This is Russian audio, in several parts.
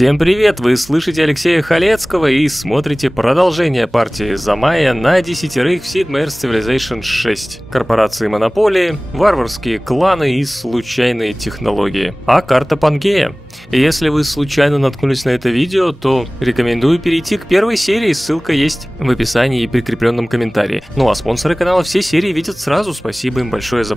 Всем привет! Вы слышите Алексея Халецкого и смотрите продолжение партии Замая на десятерых в Sid Meier's Civilization 6. Корпорации монополии, варварские кланы и случайные технологии. А карта Пангея. Если вы случайно наткнулись на это видео, то рекомендую перейти к первой серии, ссылка есть в описании и прикрепленном комментарии. Ну а спонсоры канала все серии видят сразу, спасибо им большое за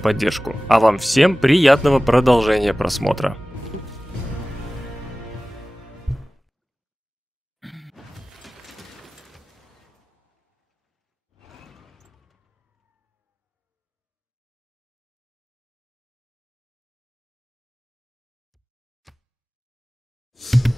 поддержку. А вам всем приятного продолжения просмотра.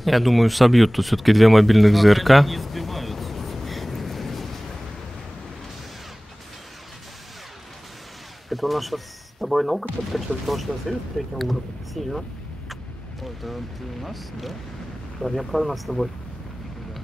Я думаю, собьют тут все-таки две мобильных ЗРК. Это у нас сейчас с тобой наука подкачивает, потому что союз третьего уровня. Сильно. О, это ты у нас, да? Да, я нас с тобой. Да.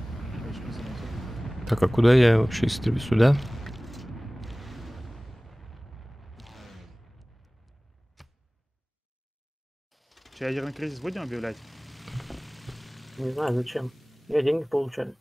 Так, а куда я вообще истребю? Сюда? Че, ядерный кризис будем объявлять? Не знаю зачем. Я деньги получаю.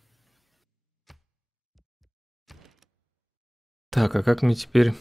Так, а как мне теперь...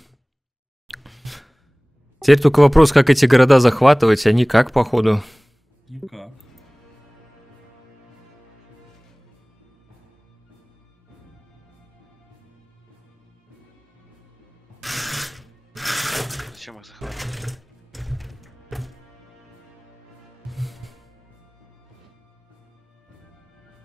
Теперь только вопрос, как эти города захватывать, они как, походу? Никак.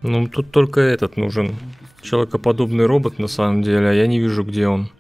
Ну, тут только этот нужен. Человекоподобный робот, на самом деле, а я не вижу, где он.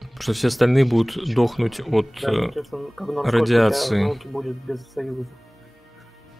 Потому что все остальные будут дохнуть от... Да, э, насколько радиации.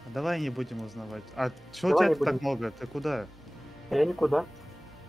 А давай не будем узнавать. А что у тебя так много? Ты куда? Я никуда.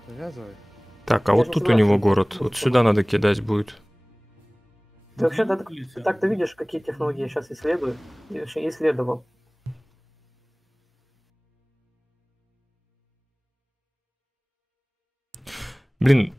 Завязывай. Так, а Я вот тут у него город. Вот сюда надо кидать будет. Ты вообще так, улица. ты так-то видишь, какие технологии я сейчас исследую? Я вообще исследовал. Блин,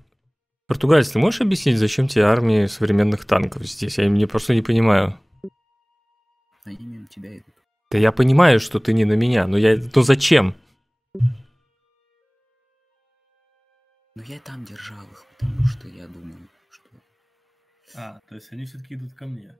португальец, ты можешь объяснить, зачем тебе армии современных танков здесь? Я не, просто не понимаю. Они мимо тебя идут. Да я понимаю, что ты не на меня, но я... Ну зачем? Но я там держал их, потому что я думаю. А, то есть они все-таки идут ко мне.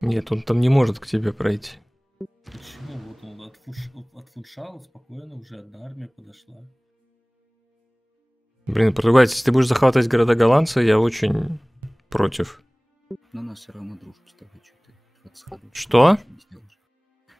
Нет, он там не может к тебе пройти. Почему? Вот он отфуш... отфудшал, спокойно, уже одна армия подошла. Блин, португальец, если ты будешь захватывать города голландца, я очень против. Но у нас все равно дружба с тобой, что ты 20 ходов. Что?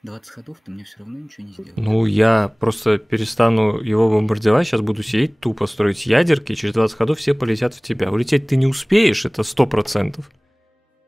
Ничего не сделаешь. 20 ходов ты мне все равно ничего не сделаешь. Ну, я просто перестану его бомбардировать, сейчас буду сидеть тупо, строить ядерки, и через 20 ходов все полетят в тебя. Улететь ты не успеешь, это 100%.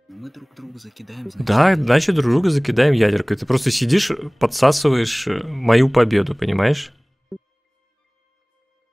Мы друг друга закидаем, значит, Да, значит, друг друга закидаем ядеркой. Ты просто сидишь, подсасываешь э, мою победу, понимаешь?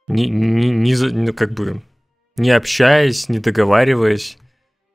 Не, не, не ну, как бы, не общаясь, не договариваясь.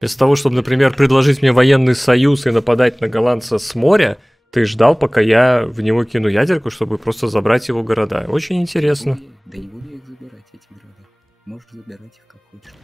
Вместо того, чтобы, например, предложить мне военный союз и нападать на голландца с моря, ты ждал, пока я в него кину ядерку, чтобы просто забрать его города. Очень интересно. Да не буду я их забирать, эти города. Можешь забирать их как хочешь.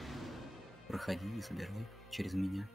Проходи и забирай через меня.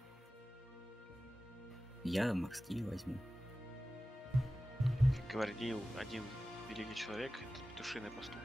Я морские возьму. Как говорил один великий человек, это петушиный поступок.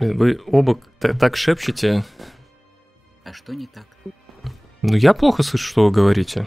Вы оба та- так шепчете. А что не так? Ну, я плохо слышу, что вы говорите.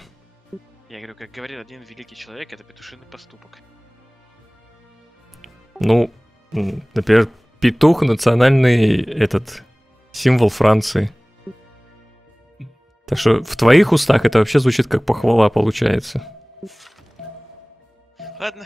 Я говорю, как говорил один великий человек, это петушиный поступок. Ну, например, петух национальный этот символ Франции. Так что в твоих устах это вообще звучит как похвала получается. Ладно.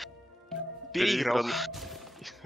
Переиграл. Переигранный-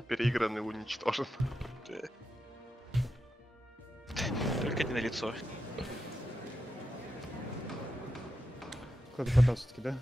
Переигранный уничтожен. Только не на лицо. Кто-то подал все-таки, да?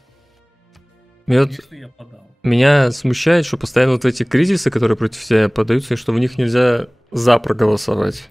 Меня, вот- Конечно, я подал. меня смущает, что постоянно вот эти кризисы, которые против тебя подаются, и что в них нельзя за проголосовать.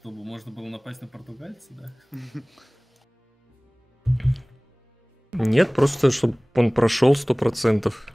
Чтобы можно было напасть на португальца, да? Нет, просто чтобы он прошел сто процентов.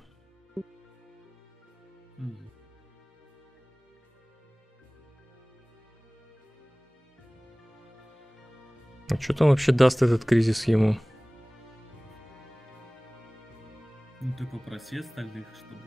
А что там вообще даст этот кризис ему? Ну ты попроси остальных, чтобы...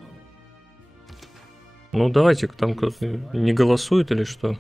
Ну давайте, там кто-то не голосует или что?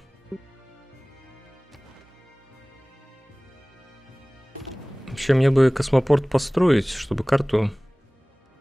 Вообще мне бы космопорт построить, чтобы карту...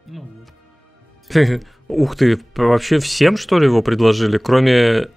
Ну вот. Ух ты, вообще всем что ли его предложили, кроме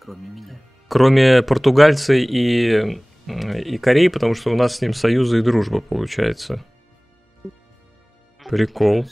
Кроме меня. кроме португальца и, и Кореи, потому что у нас с ним союза и дружба получается. Прикол.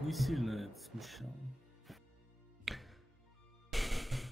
Не сильно это смущало.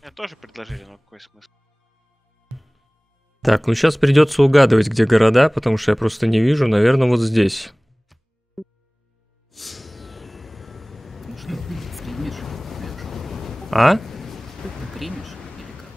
Мне тоже предложили, но какой смысл? Так, ну сейчас придется угадывать, где города, потому что я просто не вижу. Наверное, вот здесь. Ну что, примешь? Лёш? А? Ты примешь или как?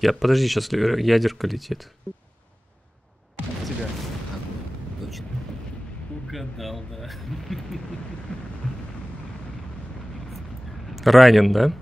Я, подожди, сейчас ядерка летит. Тебя. Огонь. Точно. Угадал, да. Ранен, да?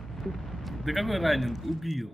Да какой ранен? Убил.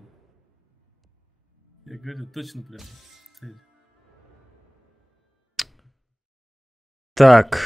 Я говорю, точно прям цель. Так,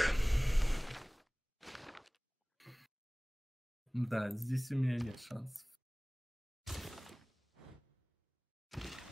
Да, здесь у меня нет шансов.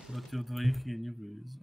Против двоих я не вывезу.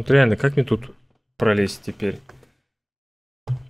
Вот реально, как мне тут пролезть теперь?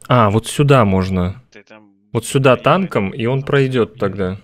А, вот сюда можно. Там... Вот сюда танком, и он пройдет тогда.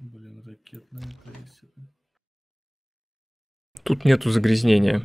Блин, ракетная. Тут нету загрязнения.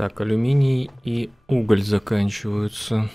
Так, алюминий и уголь заканчиваются.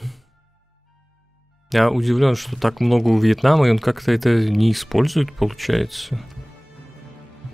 Я удивлен, что так много у Вьетнама, и он как-то это не использует, получается.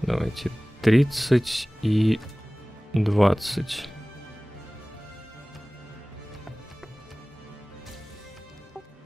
Давайте 30 и 20.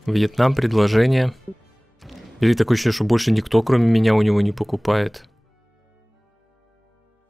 Вьетнам предложение. Или такое ощущение, что больше никто, кроме меня, у него не покупает.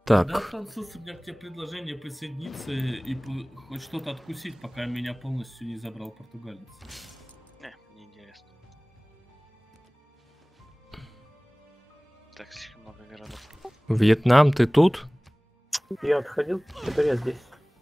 Да, Так, француз, у меня к тебе предложение присоединиться и хоть что-то откусить, пока меня полностью не забрал португалец. Не, мне интересно. Так, слишком много городов. Вьетнам, ты тут? Я отходил, теперь я здесь.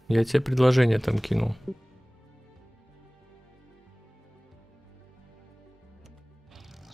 Я тебе предложение там кинул.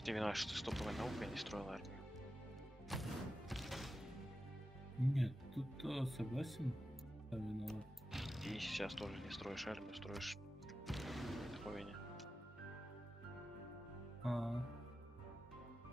Ты виноват, что ты стоповая наука не строил Нет, тут э, согласен. Виноват. И сейчас тоже не строишь армию, строишь по войне. А,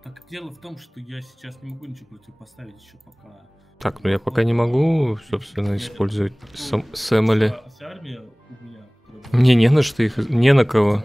Так дело в том, что я сейчас не могу ничего противопоставить еще пока. Так, ну я пока не могу, собственно, использовать сам, Сэмоли. Вся- вся армия у меня, которая была Мне не на что их... Не на кого.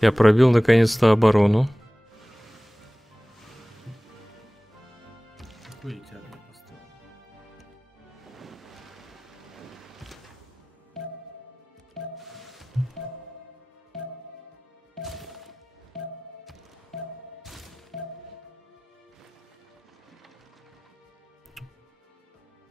Я пробил наконец-то оборону.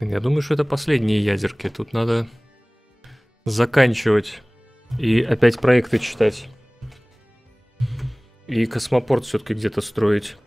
Я думаю, что это последние ядерки. Тут надо заканчивать и опять проекты читать. И космопорт все-таки где-то строить.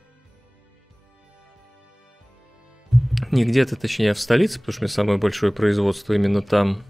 Не где-то, точнее, а в столице, потому что у меня самое большое производство именно там.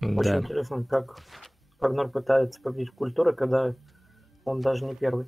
Очень Да. интересно, как Агнор пытается победить культуры, когда он даже не первый.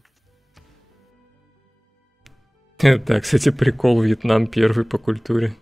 Да, кстати, прикол Вьетнам первый по культуре.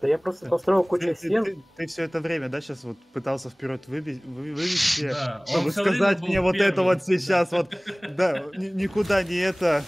Да я просто построил кучу Ты, стен. все это время, да, сейчас вот пытался вперед выби- вы- вывести, Да, чтобы сказать мне вот это вот сейчас, вот, да, ни- никуда не это.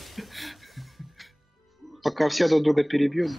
Пока все друг друга перебьют.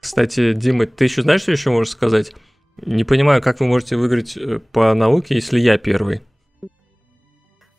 Кстати, Дима, ты еще знаешь, что еще можешь сказать? Не понимаю, как вы можете выиграть э, по науке, если я первый.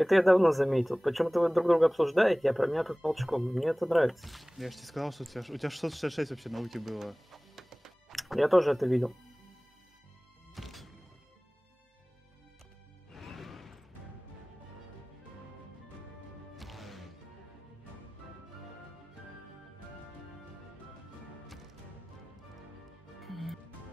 Это я давно заметил. Почему-то вы друг друга обсуждаете, а про меня тут молчком. Мне это нравится. Я же тебе сказал, что у тебя, у тебя 666 вообще науки было. Я тоже это видел.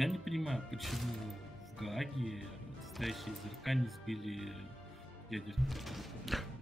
Я не понимаю, почему в Гааге стоящие ЗРК не сбили ядерку.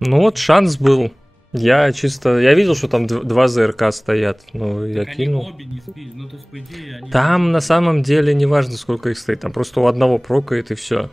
Ну вот шанс был. Я чисто... Я видел, что там дв- два ЗРК стоят. Ну, я Так они кинул. обе не сбили. Ну, то есть, по идее, они... Там на самом деле не важно, сколько их стоит. Там просто у одного прокает и все.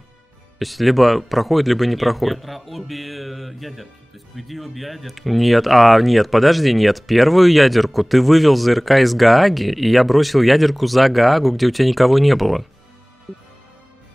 То есть либо проходит, либо не Нет, проходит. Я про обе ядерки. То есть, по идее, обе ядерки... Нет, а, нет, подожди, нет. Первую ядерку ты вывел ЗРК из Гааги, и я бросил ядерку за Гаагу, где у тебя никого не было.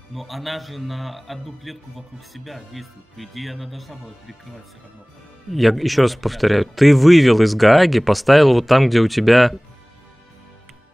Но она же на одну клетку вокруг себя действует. По идее, она должна была перекрывать все равно. Я еще раз повторяю, ты вывел из Гааги, поставил вот там, где у тебя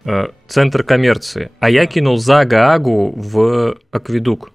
э, центр коммерции, а я кинул за Гаагу в акведук.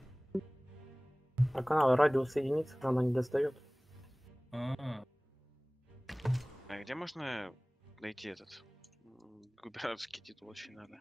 А канал радиус единицы она не достает. А, А где можно найти этот м, губернаторский титул? Очень надо.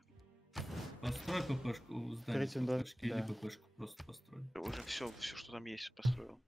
построй ППшку в здании Третьем доме, ППшки или да. ППшку просто построй. Уже все, все, что там есть, построил.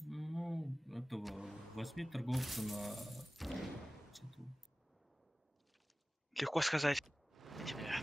Ну, этого, возьми торговца на титул. Легко сказать.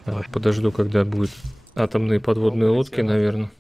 А, подожду, когда будут атомные подводные Полная лодки, наверное.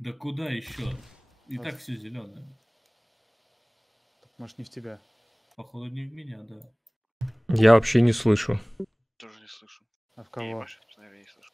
Да куда еще? И так все зеленое. Может, не в тебя. Походу не в меня, да. Я вообще не слышу. Тоже не слышу. А в кого? Маша, наверное, не слышу.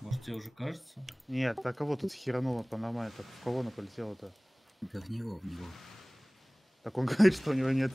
Может тебе уже кажется? Нет, а кого тут херануло по нормально? Так в кого она полетела-то? Да в него, в него. Так он говорит, что у него нет.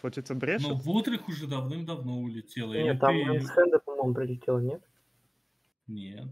Получается, брешет? Но Вутрих уже давным-давно улетела. Нет, там ты- Энсхенда, по-моему, прилетела, нет? Нет.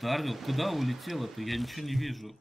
Дарвил, куда улетела-то? Я ничего не вижу.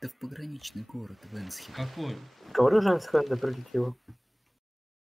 Да в пограничный город Венсхед. Какой? Говорю же, Энсхенда прилетела.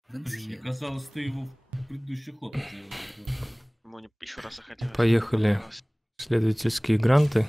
Мне казалось, ты его в предыдущий ход еще раз захотелось. Поехали. Исследовательские гранты.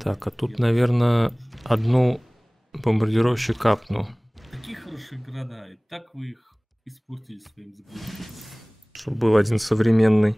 Так, а тут, наверное, одну бомбардировщик капну. Такие хорошие города, и так вы их испортили своим заблуждением. Чтобы был один современный.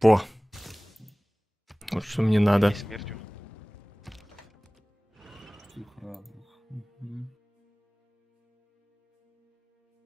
Во. Вот что мне надо. Смертью.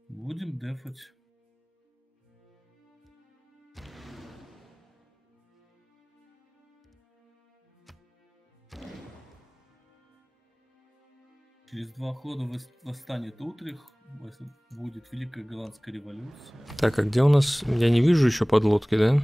Будем дефать. Через два хода вос- восстанет Утрих, будет Великая Голландская революция. Так, а где у нас... Я не вижу еще подлодки, да?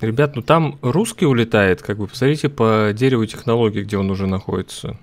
Ребят, ну там русский улетает, как бы, посмотрите по дереву технологий, где он уже находится.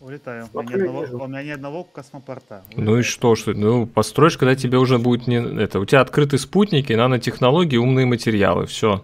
Улетаю. У меня, одного, у меня ни одного космопорта. Ну и Улетаю. что, что, ну, построишь, когда тебе уже будет не... Это, у тебя открыты спутники, нанотехнологии, умные материалы, все.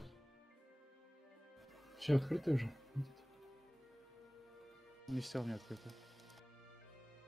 Все открыто уже? Не все у меня открыто.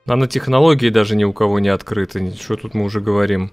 Нанотехнологии даже ни у кого не открыты, что тут мы уже говорим.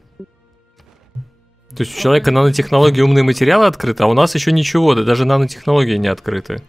То есть у человека нанотехнологии, умные материалы открыты, а у нас еще ничего, да даже нанотехнологии не открыты.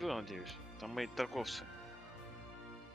Ну, надеюсь. Там мои торговцы.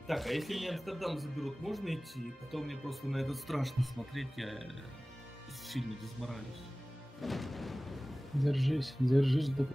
Так, а если они Амстердам заберут, можно идти? Потом мне просто на это страшно смотреть, я сильно дезморалюсь. Держись, держись до...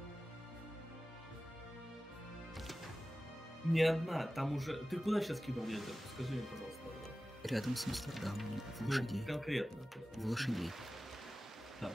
Не одна, там уже... Ты куда сейчас кинул ядерку? Скажи мне, пожалуйста. Рядом с Амстердамом. В Ну, лошадей. конкретно. В лошадей. Так,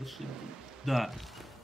лошадей. Да,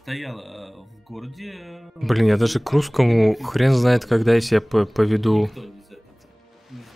стояла э, в городе... э, Блин, я даже к русскому хрен знает, когда я себя по- поведу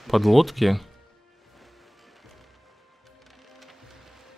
подлодки.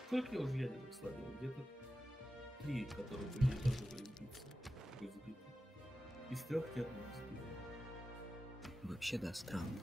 Сколько я уже ядерок словил? Где-то три, которые были тоже были сбиты. Из трех я одну сбил. Вообще, да, странно.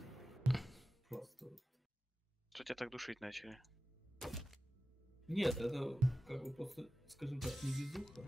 Что тебя так душить начали? Нет, это как бы просто, скажем так, невезуха.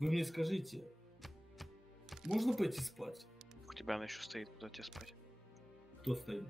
Вы мне скажите, можно пойти спать? У тебя она еще стоит, куда тебе спать? Кто стоит?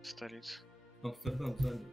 Столица. Амстердам занят.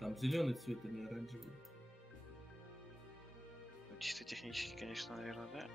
Там зеленый цвет, а не оранжевый. Ну, чисто технически, конечно, наверное, да.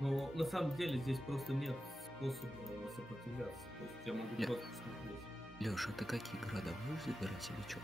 Но на самом деле здесь просто нет способа сопротивляться. То есть я могу Нет. просто смотреть. Леша, ты какие города будешь забирать или что?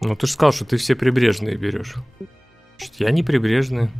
Ну ты же сказал, что ты все прибрежные берешь. Значит, я не прибрежный.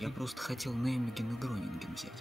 Я просто хотел Неймеген и Гронинген взять.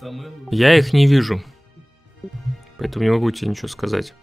Самое лучшее. Я их не вижу. Поэтому не могу тебе ничего сказать.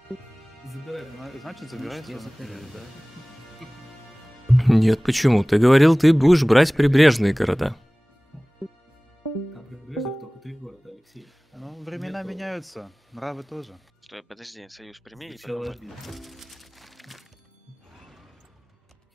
Забирай. Зна- Значит, забирай я свой забираю. да. Нет, почему? Ты говорил, ты будешь брать прибрежные города. Там прибрежных только три города, Алексей. Ну, времена Нету. меняются. Нравы тоже. Стой, подожди, союз прими и потом...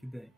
Кидай.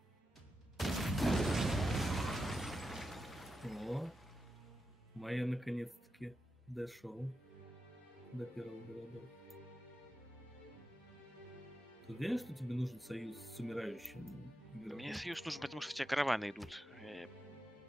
О, моя наконец-таки дошел до первого городов. Ты уверен, что тебе нужен союз с умирающим? Мне союз нужен, потому что у тебя караваны идут. Э,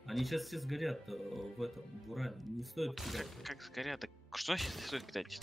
Они сейчас все сгорят э, в этом, в уране. Не стоит Как, кидать. как сгорят? Так что сейчас стоит кидать?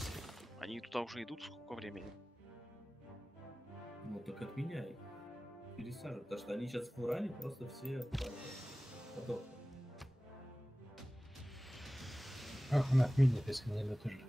Они туда уже идут сколько времени? Ну так отменяй. Пересаживай, потому что они сейчас в уране просто все подохнут. Как он отменит, если не тоже?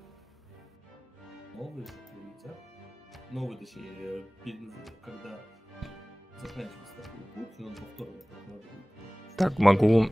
Новые же прилетят. Новые, точнее, э, когда Так, могу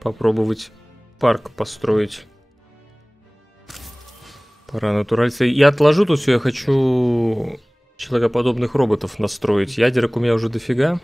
попробовать парк построить. Пора натуральца. Я отложу тут все, я хочу человекоподобных роботов настроить. Ядерок у меня уже дофига.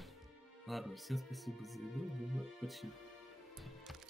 Ладно, всем спасибо за игру, было очень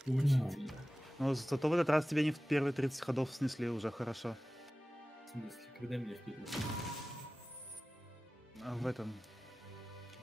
поучительно. Но Ну, зато в этот раз тебе не в первые 30 ходов снесли уже хорошо. В смысле, когда меня вперед? А в этом...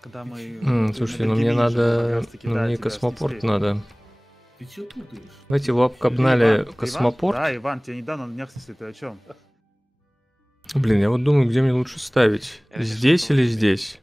Когда мы... Слушайте, на ну мне надо... Ну да, мне космопорт снесли. надо. Ты чё путаешь? Давайте Иван- Иван- космопорт. Да, Иван, тебя недавно на днях снесли, ты о чем? Блин, я вот думаю, где мне лучше ставить. Здесь или здесь?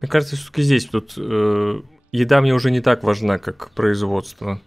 Мне кажется, все-таки здесь. Тут э, еда мне уже не так важна, как производство.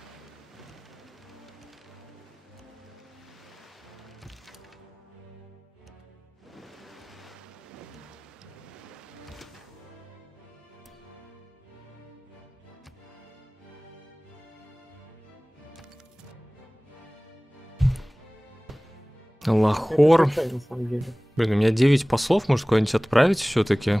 Лахор. Это случайно, на самом деле. Блин, у меня 9 послов, может куда-нибудь отправить все-таки?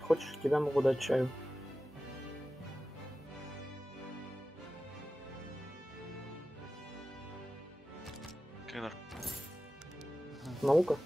Хочешь, тебя могу дать чаю. Наука?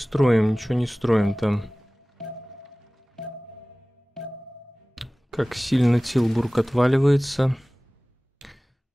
Строим, ничего не строим там. Как сильно Тилбург отваливается.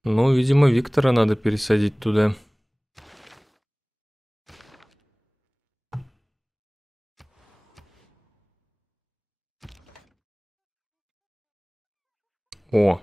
Ну, видимо, Виктора надо пересадить туда. О,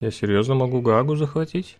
я серьезно могу Гагу захватить?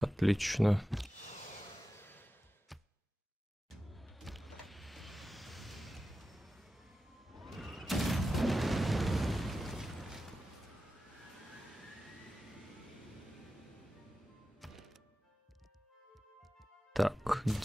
Отлично. Так,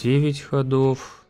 9 ходов.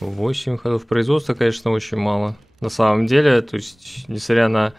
8 ходов. Производства, конечно, очень мало. На самом деле, то есть, несмотря на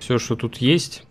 все, что тут есть.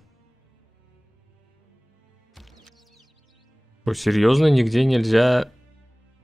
О, серьезно, нигде нельзя...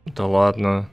Да ладно.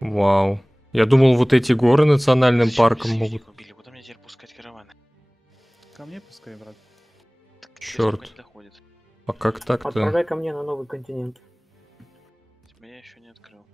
Вау. Я думал, вот эти горы национальным Зачем парком могут. убили? Куда мне теперь пускать караваны? Ко мне пускай, брат черт. А как так-то? Отправляй ко мне на новый континент. Тебя я еще не открыл.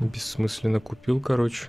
Бессмысленно купил, короче.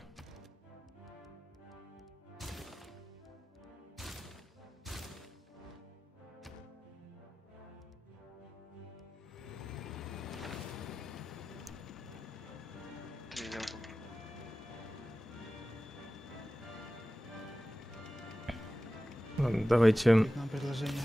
Давайте... Нам предложение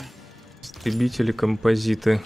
истребители, композиты.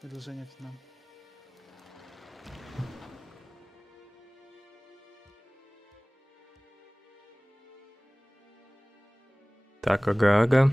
Предложение Вьетнам. Так, ага-ага.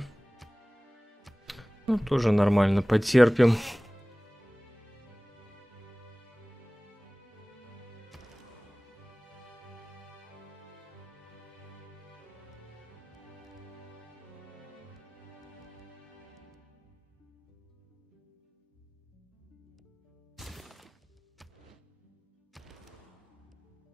Ну, тоже нормально, потерпим.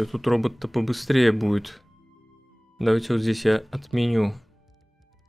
Слушайте, тут робот-то побыстрее будет. Давайте вот здесь я отменю.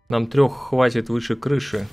Нам трех хватит выше крыши.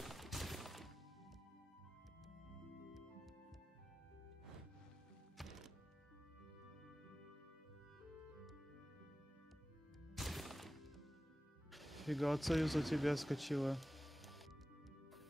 Фига, от Союза тебя скочила.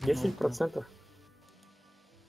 10%.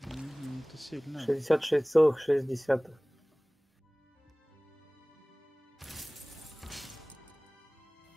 Мгм, Это сильно. 66,6.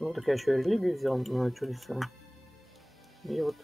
Ну, так я еще и религию взял на чудеса. И вот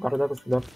Орда государств.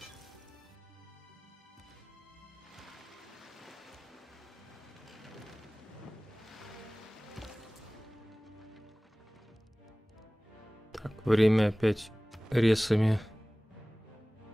Так, время опять ресами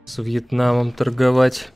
с Вьетнамом торговать.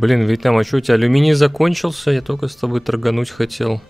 Блин, Вьетнам, а что у тебя алюминий закончился? Я только с тобой торгануть хотел.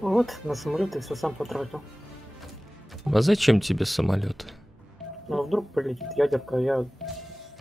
Вот, на самолет все сам потратил. А зачем тебе самолет? Ну, а вдруг полетит ядерка, я...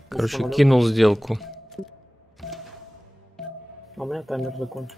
Короче, самолета. кинул сделку. А у меня таймер закончен.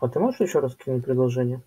А ты можешь еще раз кинуть предложение?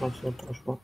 А, все, прошло.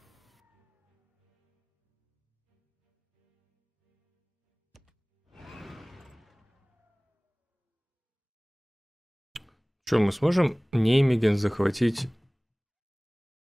Что, мы сможем Неймеген захватить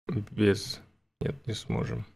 без... Нет, не сможем.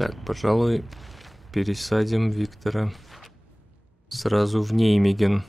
Так, пожалуй, пересадим Виктора сразу в Неймеген.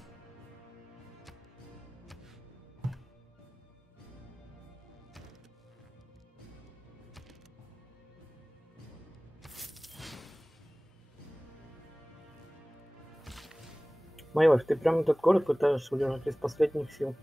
Майваш, ты прям этот город пытаешься удержать из последних сил.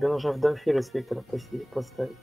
Тебе нужно в Дамфире с Виктора поставить.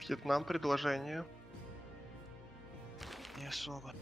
Вьетнам предложение. Не особо.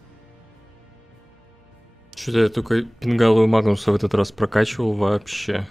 Что-то я только пингалу и Магнуса в этот раз прокачивал вообще.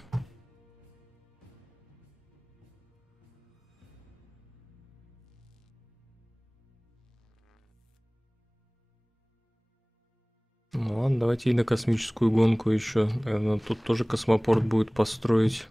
Давайте на космическую гонку еще. Наверное, тут тоже космопорт будет построить.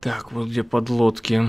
Так, вот где подлодки.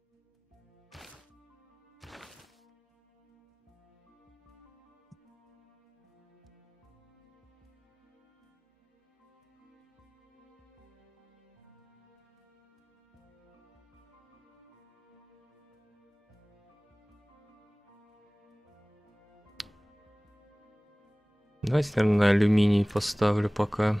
Давайте, наверное, на алюминий поставлю пока.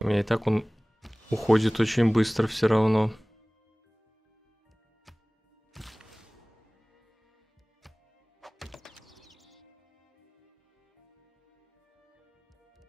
У меня и так он уходит очень быстро все равно.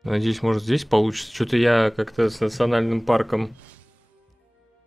Надеюсь, может здесь получится. Что-то я как-то с национальным парком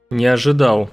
не ожидал.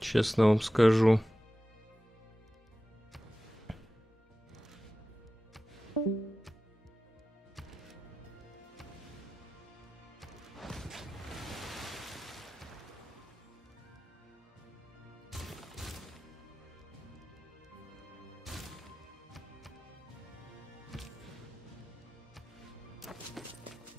Честно вам скажу.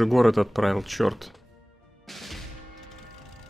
Же город отправил, черт.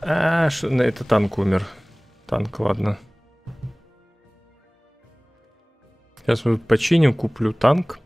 А, шо- на это танк умер. Танк, ладно. Сейчас мы починим, куплю танк.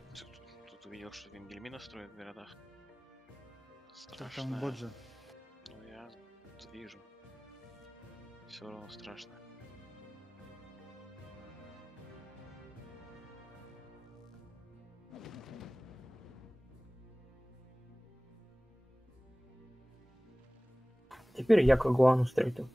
Теперь я Кагуану встретил.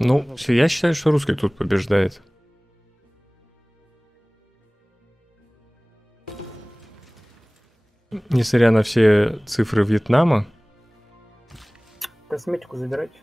Ну, всё, я считаю, что русский тут побеждает. Несмотря на все цифры Вьетнама, Косметику забирайте.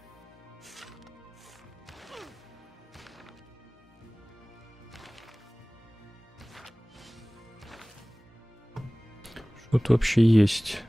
что тут вообще есть?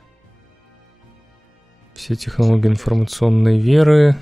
Все технологии информационной веры.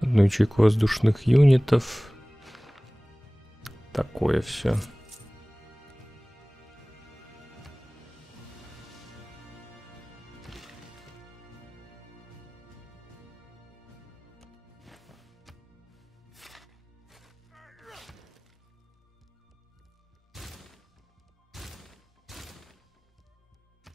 Одну ячейку воздушных юнитов. Такое все.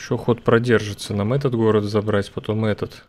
Еще ход продержится. Нам этот город забрать, потом этот.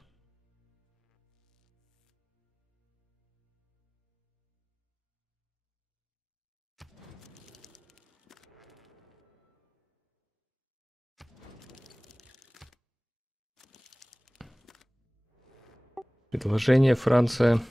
Предложение Франция.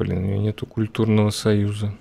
Блин, у нее нету культурного союза.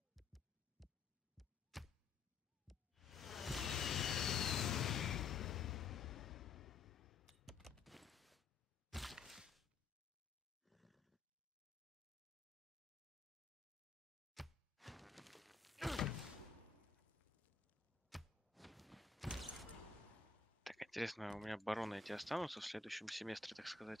Так, интересно, у меня бароны эти останутся в следующем семестре, так сказать?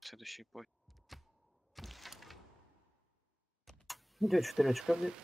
В следующей эпохе. Где 4 очка, блядь?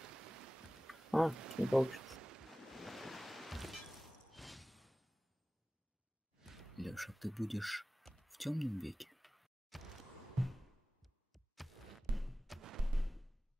А, не получится. Леша, ты будешь в темном веке?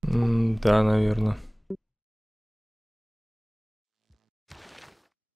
М, Да, наверное.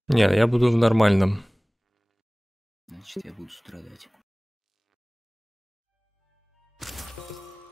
Нет, я буду в нормальном. Значит, я буду страдать.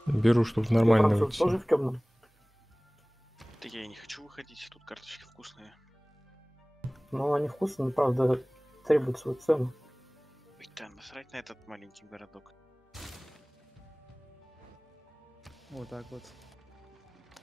Беру, чтобы француз, выйти. тоже в темном? Да я и не хочу выходить, тут карточки вкусные. Ну, они вкусные, правда, требуют свою цену. Ой, да, насрать на этот маленький городок. Вот так вот.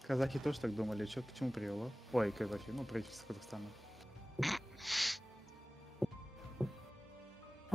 Казахи тоже так думали, что к чему привело? Ой, казахи, ну, правительство Казахстана.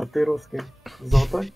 А ты русский? Золотой?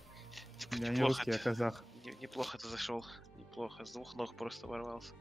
Я не русский, я казах. Неплохо ты зашел. Неплохо. С двух ног просто ворвался.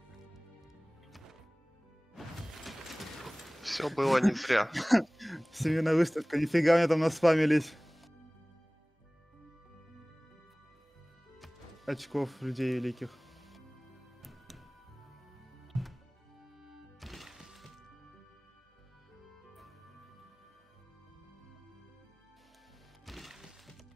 Все было не зря. Всемирная выставка, нифига мне там наспамились. Очков людей великих.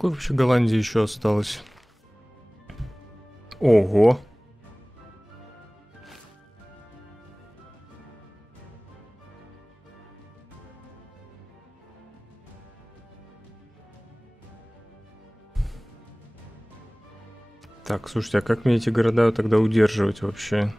Сколько вообще Голландии еще осталось? Ого. Так, слушайте, а как мне эти города тогда удерживать вообще?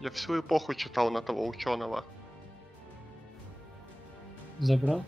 Я всю эпоху читал на того ученого. Забрал?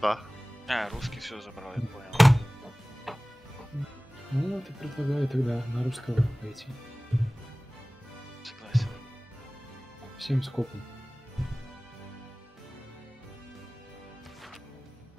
Да. А, русский все забрал, я понял. Ну, вот и предлагаю тогда на русского пойти. Согласен. Всем скопом.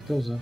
Кто за?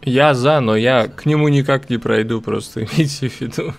Я за, но я к нему никак не пройду, просто имейте в виду.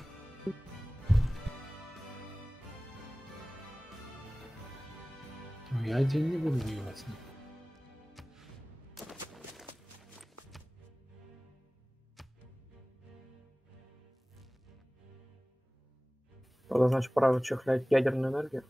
Пора чехлять ядерную энергию.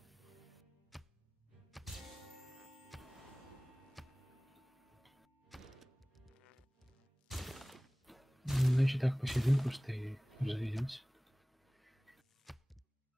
Ну, Значит, так посидим просто и разведемся.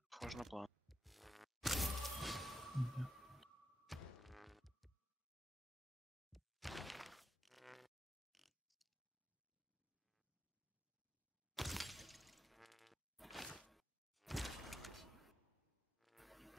Похоже на план. Да.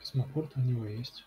Космопорт у него есть.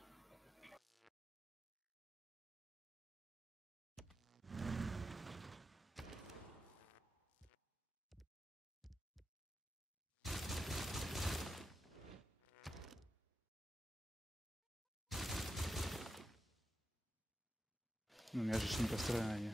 Ну, у меня же еще не построены они.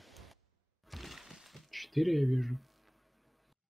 Четыре я вижу.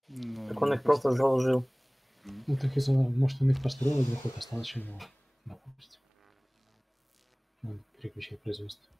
Ну, Так он их просто заложил. Ну так и за... Может он их построил, два ход осталось еще у него. Переключил производство.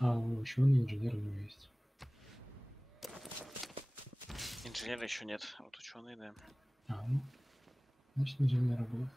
А ученый инженер у него есть. Инженера еще нет, а вот ученые, да. А, ну. Значит инженера будет.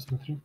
Посмотрю.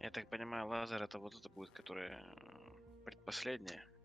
Я так понимаю, лазер это вот это будет, которое э,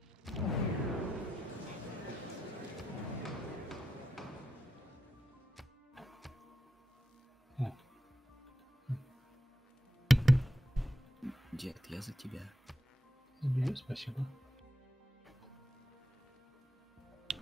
Заберу, спасибо.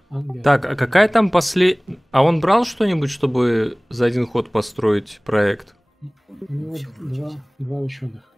Ангел. Так, а какая там послед... А он брал что-нибудь, чтобы за один ход построить проект? У него Всё два, два ученых.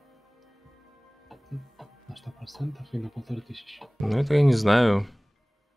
На сто процентов и на полторы тысячи. Ну, это я не знаю.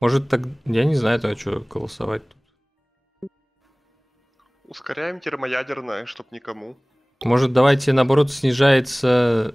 Может так, я не знаю, то что голосовать. Ускоряем термоядерное, чтоб никому. Может давайте наоборот снижается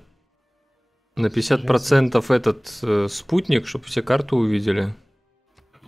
на 50% этот э, спутник, чтобы все карту увидели.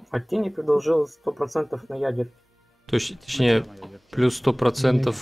А тени предложил 100% на ядер. То есть, точнее, плюс 100%.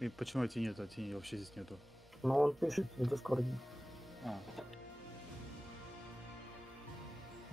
И почему тени нету? Тени вообще здесь нету. Но он пишет в Дискорде. А.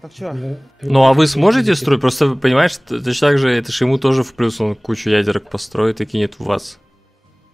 Так ты Ну а вы сможете строить? Просто вы понимаешь, точно так же это же ему тоже в плюс, он кучу ядерок построит и кинет в вас.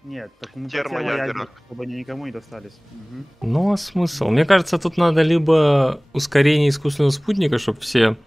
Нет, так мы термоядерок, чтобы они никому не достались. Мгм. Ну а смысл? Мне кажется, тут надо либо ускорение искусственного спутника, чтобы все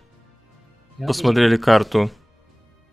я посмотрели карту.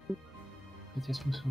бы- Хотя смысл.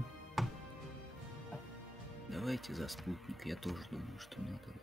Давайте за спутник, я тоже думаю, что надо.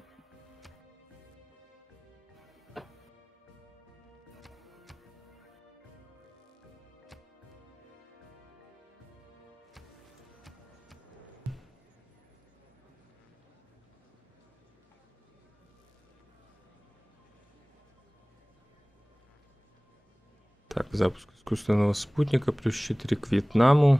Так, запуск искусственного спутника плюс 4 к Вьетнаму.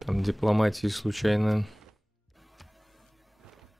Там дипломатии случайно.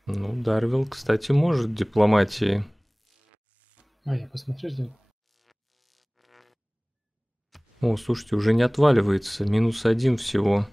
Ну, Дарвилл, кстати, может дипломатии. А, я посмотрю, сделал. О, слушайте, уже не отваливается. Минус один всего.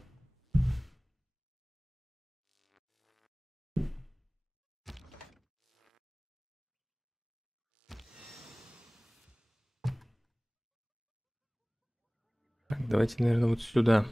Давайте, наверное, вот сюда.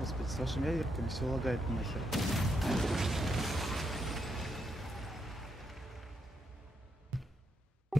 Господи, с вашими ядерками все лагает нахер.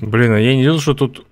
Блин, а я не видел, что тут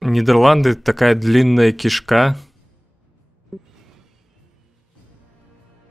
Нидерланды такая длинная кишка.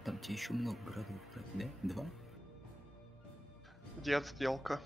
Там тебе еще много городов да? Два? Дед, сделка.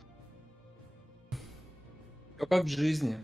Все как в жизни.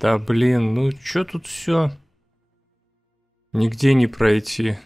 Да блин, ну чё тут все? Нигде не пройти.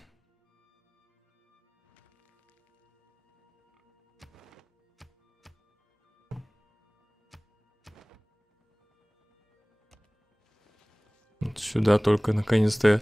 Вот сюда только наконец-то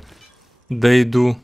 дойду.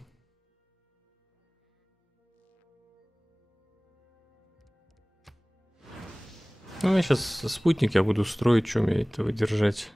Ну, я сейчас спутник я буду строить, чем я этого держать.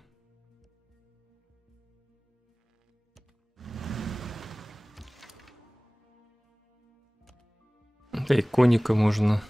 Да и коника можно,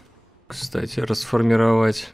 кстати, расформировать.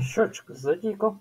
Счетчик задико.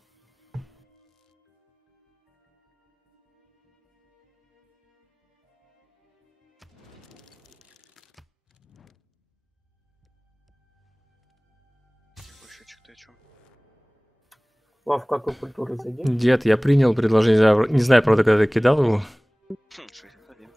Лав, как культуры зайди. Дед, я принял предложение, не знаю, правда, когда ты кидал его.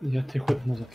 Я три хода назад.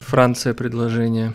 Франция предложение.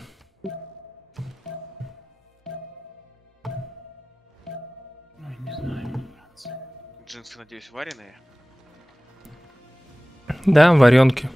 Вареные. Да, варенки.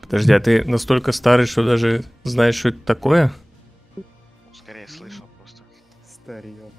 Подожди, а ты настолько старый, что даже знаешь, что это такое? Скорее слышал просто. Старье.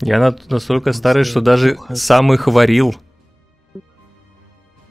Я на- настолько старый, что даже сам их варил.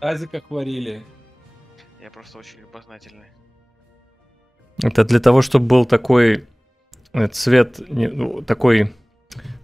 Азиках варили. Я просто очень любознательный. Это для того, чтобы был такой э, цвет, ну, такой,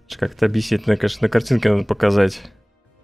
ш- как это объяснить, конечно, на картинке надо показать.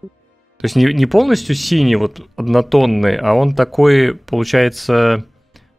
То есть не, не полностью синий, вот однотонный, а он такой, получается,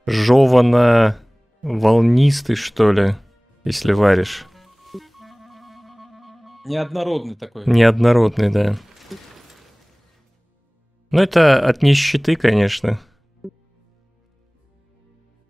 жевано-волнистый, что ли, если варишь. Неоднородный такой. Неоднородный, да. Ну, это от нищеты, конечно.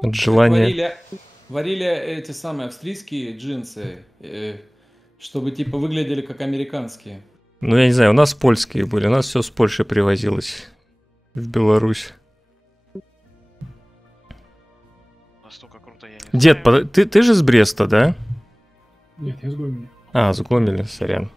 От желания. Варили, варили эти самые австрийские джинсы, э, чтобы типа выглядели как американские. Ну, я не знаю, у нас польские были, у нас все с Польши привозилось в Беларусь. Настолько круто я не Дед, под- ты, ты же с Бреста, да? Нет, я с Гомеля. А, с Гомеля, сорян.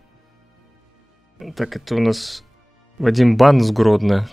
Так, это у нас Вадим Бан с Гродно.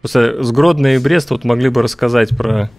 Просто с Гродно и Брест вот могли бы рассказать про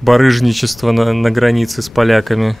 барыжничество на, на границе с поляками.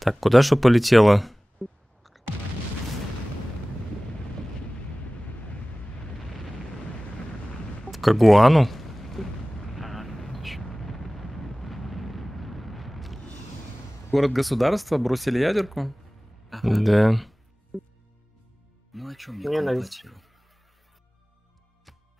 Так, куда что полетело? В Кагуану? Город-государство бросили ядерку. Ага. Да. Ну о чем я Ненависть.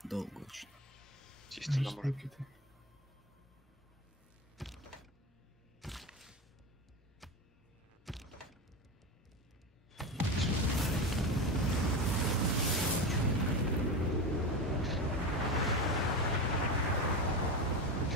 Долго очень. Чисто на мужик. Жестокий ты.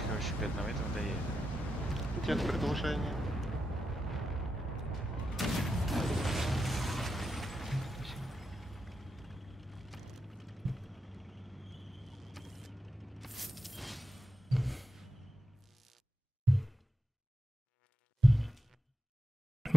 Короче, бедного этого надоедет. Нет предложения.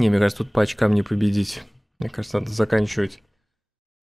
Не, мне кажется, тут по очкам не победить. Мне кажется, надо заканчивать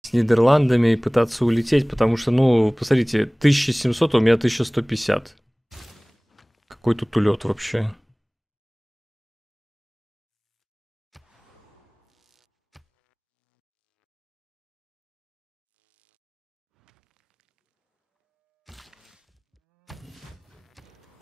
с Нидерландами и пытаться улететь, потому что, ну, посмотрите, 1700, а у меня 1150. Какой тут улет вообще?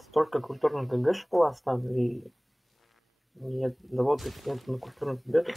Столько культурных ГГ классно, и нет, доводит нет на культурную победу.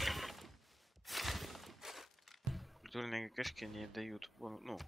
Культурные ГКшки не дают, ну,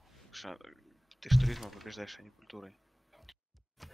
ты ж туризмом побеждаешь, а не культурой.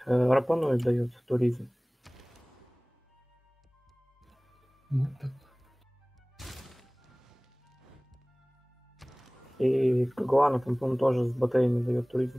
Э, Рапаной дает туризм. Ну, так. И Кагуана там, по-моему, тоже с батареями дает туризм.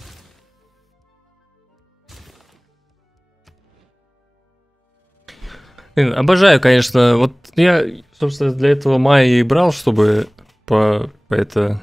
Блин, обожаю, конечно. Вот я, собственно, для этого Майя и брал, чтобы по, по это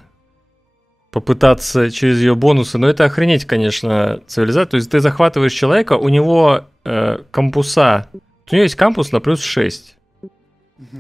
попытаться через ее бонусы. Но это охренеть, конечно, цивилизация. То есть ты захватываешь человека, у него э, кампуса. У него есть кампус на плюс 6. Ну,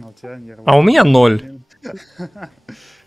у тебя нервы. А у меня ноль.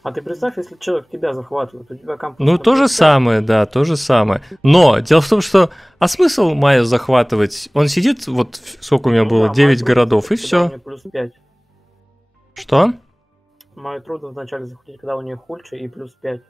А ты представь, если человек тебя захватывает, у тебя кампус... Ну, то же 55, самое, да, то же самое. Но дело в том, что... А смысл Майя захватывать? Он сидит, вот сколько у меня ну было, да, 9 мой городов, и все. плюс 5. Что? Мое трудно вначале захватить, когда у нее хульча и плюс 5.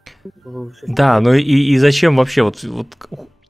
в шести. Да, ну и, и зачем вообще? Вот, вот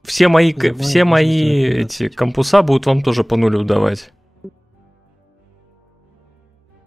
все мои, все мои эти 15. кампуса будут вам тоже по нулю давать.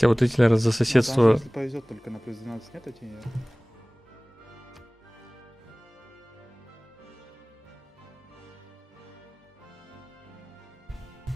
Хотя вот эти, наверное, за Ну, там соседство... Если повезет, только на плюс 12 нет эти.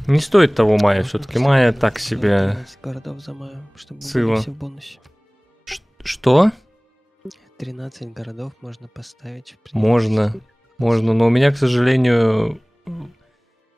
Не стоит того Майя, все-таки Майя так себе. 13 городов за маю, чтобы Сыва. были все в бонусе. Ш- Что? 13 городов можно поставить. в. Можно. Можно, но у меня, к сожалению,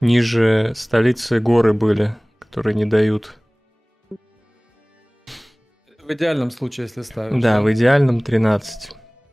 ниже столицы горы были, которые не дают. В идеальном случае, если ставишь. Да, в идеальном 13.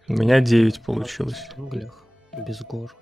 У меня 9 получилось. В джунглях, без гор.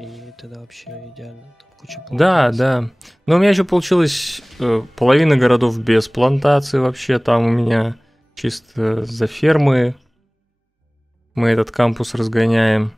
И тогда вообще идеально. Там куча Да, да. Но у меня еще получилось э, половина городов без плантации вообще. Там у меня чисто за фермы мы этот кампус разгоняем.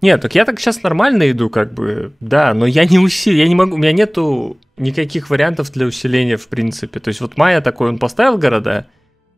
Нет, так я так сейчас нормально иду, как бы, да, но я не усил, я не могу, у меня нету никаких вариантов для усиления, в принципе. То есть вот Майя такой, он поставил города,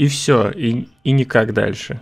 и все, и, и никак дальше.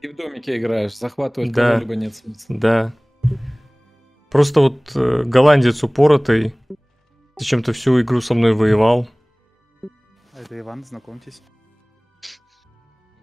И в домике играешь, захватывать Да. кого-либо нет смысла. Да. Просто вот э, голландец упоротый зачем-то всю игру со мной воевал. А Это Иван, знакомьтесь.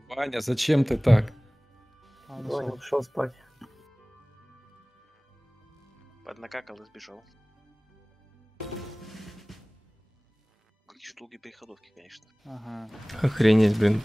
Ваня, зачем ты так? А, он Ваня ушел спать. Поднакакал и сбежал. Же долгие переходовки, конечно. Ага. Охренеть, блин.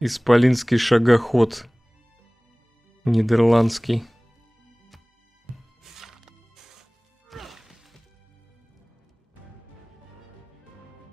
Исполинский шагоход. Нидерландский.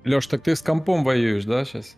Леш, так ты с компом воюешь, да, сейчас?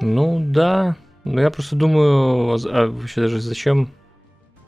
Ну да. Но я просто думаю, а а вообще даже зачем?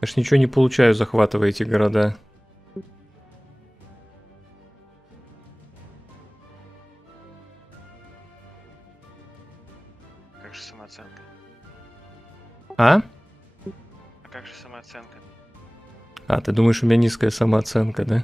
Я ж ничего не получаю, захватывая эти города. А? А как же самооценка? А, ты думаешь, у меня низкая самооценка, да?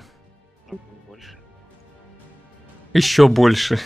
Ну, больше. Еще больше.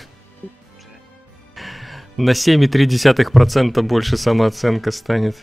На 7,3% больше самооценка станет.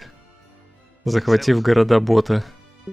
Захватив города бота. На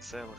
целых.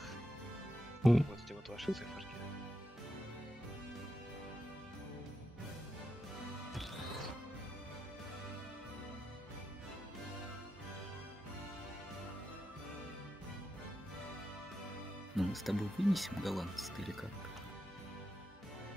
Ну, мы с тобой вынесем голландцев или как?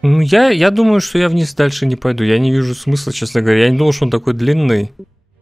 Ну, я, я думаю, что я вниз дальше не пойду. Я не вижу смысла, честно говоря. Я не думал, что он такой длинный.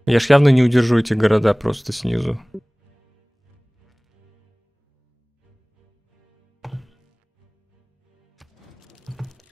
Я ж явно не удержу эти города просто снизу.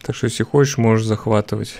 Так что, если хочешь, можешь захватывать.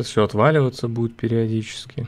Сейчас все отваливаться будет периодически.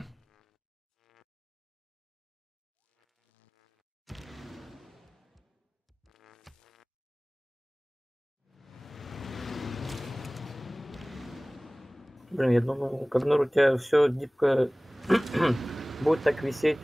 Блин, я думал, Кагнур, у тебя все дипко будет так висеть.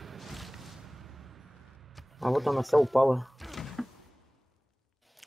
А вот она вся упала.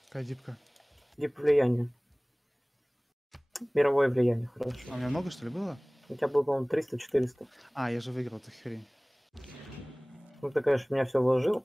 Какая дипка? Дип влияние. Мировое влияние, хорошо. А у меня много, что ли, было? У тебя было, по-моему, 300-400. А, я же выиграл эту хрень. Ну, ты, конечно, меня все вложил.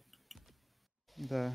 Да.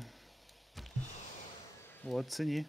Вот, цени.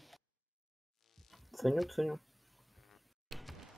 Ценю, ценю.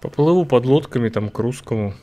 Поплыву под лодками там к русскому.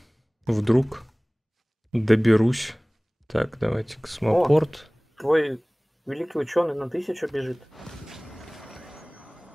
Вдруг доберусь. Так, давайте космопорт. Твой великий ученый на тысячу бежит.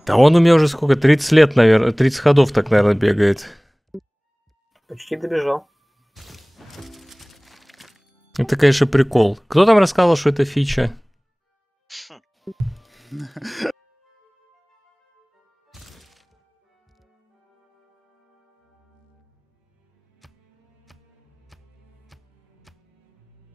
Да он у меня уже сколько? 30 лет, наверное. 30 ходов так, наверное, бегает. Почти добежал. Это, конечно, прикол. Кто там рассказал, что это фича?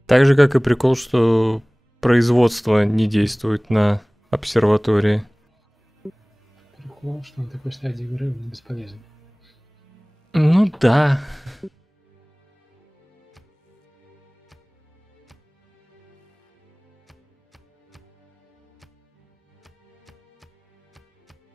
Так же, как и прикол, что производство не действует на обсерватории. Прикол, что на такой стадии игры он бесполезен. Ну да.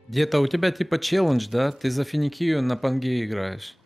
Где-то у тебя типа челлендж, да? Ты за Финикию на Панге играешь.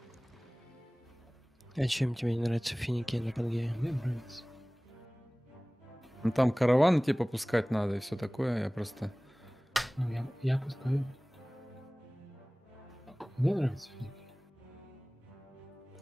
А чем тебе не нравится финики на Пангее? Мне нравится. Ну там караваны типа пускать надо и все такое. Я просто... Ну, я, я пускаю. Мне нравится финики.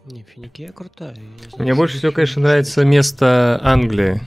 Не, Финикия крутая. знаю, Мне больше всего, конечно, не нравится место Англии.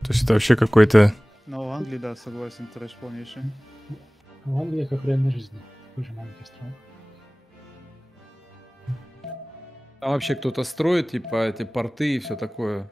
То есть это вообще какой-то... Но в Англии, да, согласен, трэш полнейший. В Англии как в реальной жизни. Такой же маленький остров. Там вообще кто-то строит, типа, эти порты и все такое.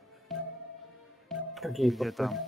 Какие Где порты? там?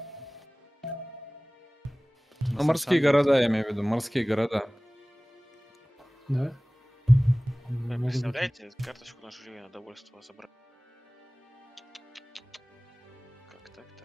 Ну, морские города, я имею в виду, морские города. Да? Быть. представляете, карточку нашу живее на довольство забрать. Как так-то?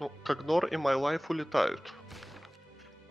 Ну, как Нор и My Life улетают.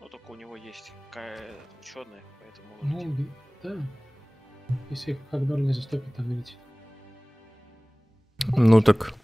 Ну, только у него есть ученые, поэтому... Ну, да. Если как не заступит, там вылетит. Ну так.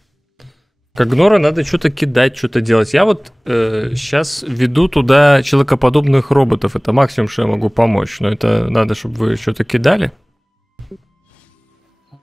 Как Гнора надо что-то кидать, что-то делать. Я вот сейчас веду туда человекоподобных роботов. Это максимум, что я могу помочь. Но это надо, чтобы вы что-то кидали.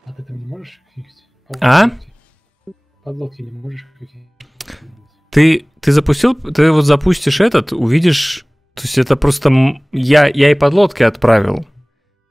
А ты там не можешь фиксить? А? Подлодки не можешь? Ты, ты запустил, ты вот запустишь этот, увидишь, то есть это просто, я, я и подлодки отправил,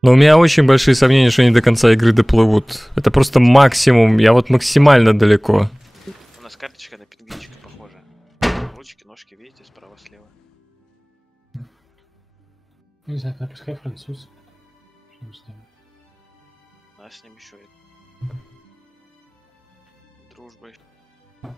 но у меня очень большие сомнения, что они до конца игры доплывут. Это просто максимум, я вот максимально далеко. У нас карточка на пингвинчика похожа. Ручки, ножки, видите, справа-слева. Ну, не знаю, пускай француз. Что мы сделаем? У нас с ним еще и дружба. А,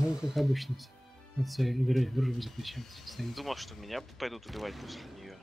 ну как обычно. В конце игры дружбу заключать. Стоит. Думал, что меня пойдут убивать после нее.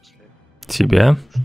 После... Тебя? Да,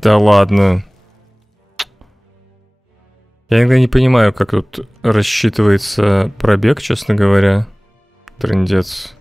Да ладно. Я иногда не понимаю, как тут рассчитывается пробег, честно говоря. Трындец.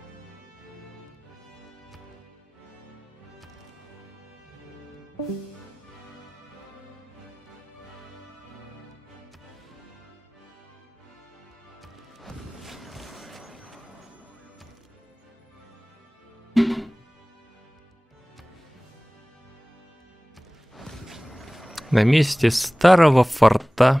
На месте старого форта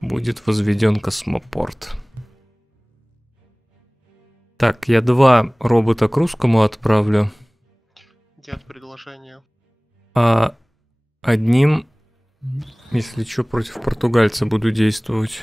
будет возведен космопорт. Так, я два робота к русскому отправлю, Нет предложения. а одним, если что, против португальца буду действовать.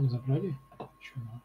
Там забрали? Чё, ну?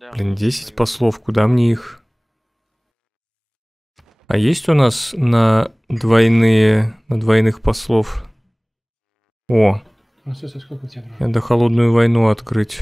Да, Блин, мы 10 вдвоём. послов, куда мне их? А есть у нас на двойные, на двойных послов? О, Француза сколько у тебя дружба? надо холодную войну открыть.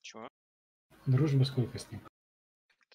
Чего? Дружба сколько с ним?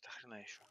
Да хрена еще.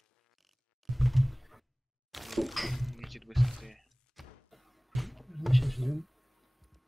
Летит быстрее. Значит, ждем.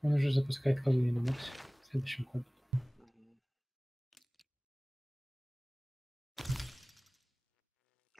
Он уже запускает колонии на в следующем ходе. Мгм.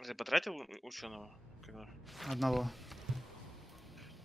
Ты потратил ученого? Одного.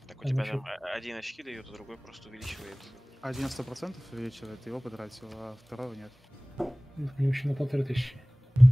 Так у тебя Конечно. там а- один очки дает, а другой просто увеличивает. Один на 100% увеличивает, его потратил, а второго нет. Ну, У него еще на полторы тысячи. Ну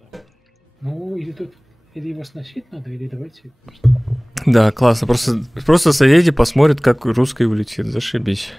да. Ну, или тут, или его сносить надо, или давайте просто Да, классно. Просто, просто соседи посмотрят, как русский улетит. Зашибись.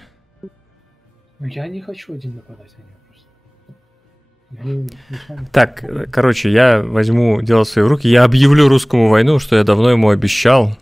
Ну, я не хочу один нападать на него просто. Так, короче, я возьму дело в свои руки. Я объявлю русскому войну, что я давно ему обещал.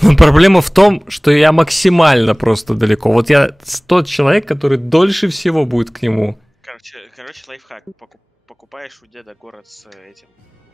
Но проблема в том, что я максимально просто далеко. Вот я тот человек, который дольше всего будет к нему. Короче, короче, лайфхак. Поку- покупаешь у деда город с этим,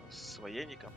с военником.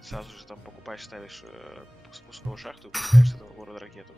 Сразу же там покупаешь, ставишь э, спусковую шахту и пускаешь с этого города ракету.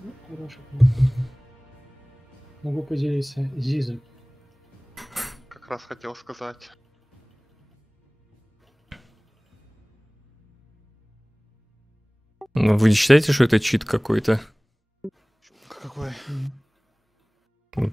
Ну, хороший. Могу поделиться Зизом. Как раз хотел сказать. Ну, Вы не считаете, что это чит какой-то? Какой?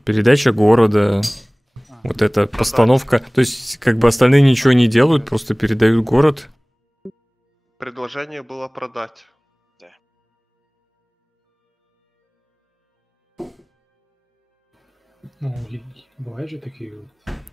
Передача города. Вот эта постановка. То есть, как бы остальные ничего не делают, просто передают город. Предложение было продать. Ну, бывают же такие вот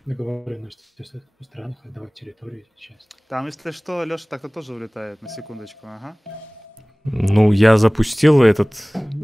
договоренности в странах отдавать территории часть. Там, если что, Леша так-то тоже улетает, на секундочку, ага. Ну, я запустил этот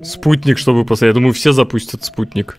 спутник, чтобы посмотреть. Я думаю, все запустят спутник.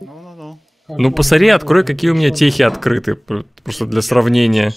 Ну-ну-ну. Ну, посмотри, открой, какие у меня техи открыты, пр- просто для сравнения.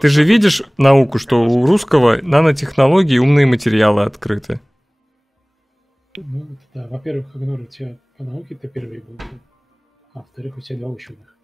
Ты же видишь науку, что у русского нанотехнологии умные материалы открыты. Ну, это да. Во-первых, тебя по науке ты первый был. А во-вторых, у тебя два ученых.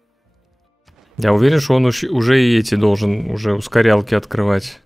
Я уверен, что он уж- уже и эти должен уже ускорялки открывать.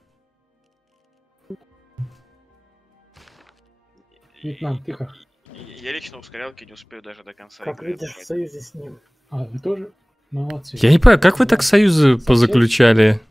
Вьетнам, ты как? Я лично ускорялки не успею даже до конца Как игры видишь, в союзе с ним. А, вы тоже? Молодцы. Я не понимаю, как вы так союзы позаключали?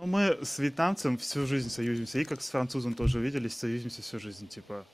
Ну, мы с вьетнамцем всю жизнь союзимся, и как с французом тоже виделись, союзимся всю жизнь, типа.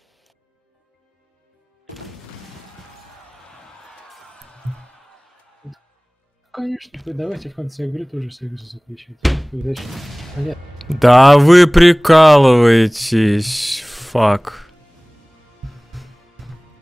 Конечно, вы давайте в конце игры тоже союзы заключать. Понятно. Да вы прикалываетесь. Фак.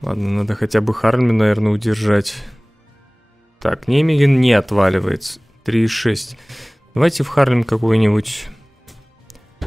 Ладно, надо хотя бы Харми, наверное, удержать. Так, Немиген не отваливается. 3,6. Давайте в Харлем какой-нибудь...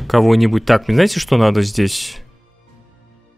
Кого-нибудь. Так, мне знаете, что надо здесь?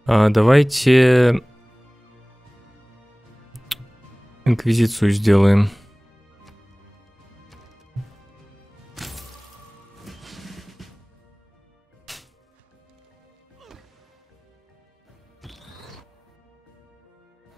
А, давайте... Инквизицию сделаем.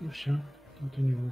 Ну все, вот у него.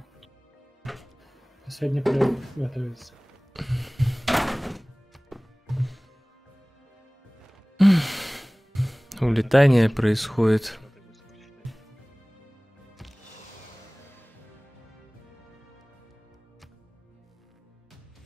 Последний проект готовится. Улетание происходит.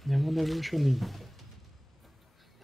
Ему даже ученый не.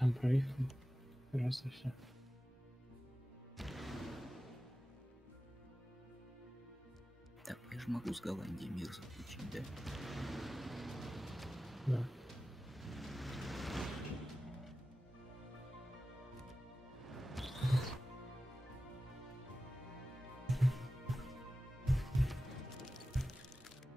Там проехал. Раз и все. Же могу с Голландией мир заключить, да? Да.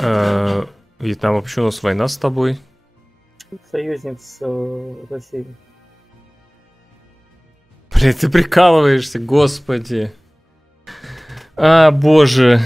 Э, Вьетнам, вообще у нас война с тобой. Союзник с э, Россией. Блять, ты прикалываешься, господи. А, боже.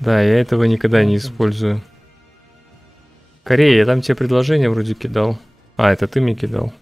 Да, я этого никогда не использую. Корея, я там тебе предложение вроде кидал. А, это ты мне кидал.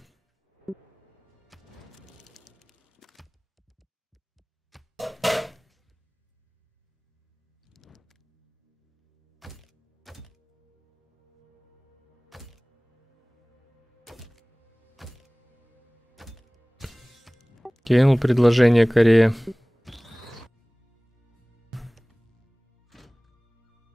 Кинул предложение Корея.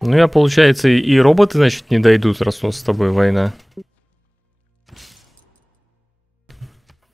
Ну, я, получается, и, роботы, значит, не дойдут, раз у нас с тобой война.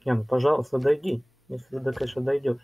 Не, ну пожалуйста, дойди. Если ты, конечно, дойдешь.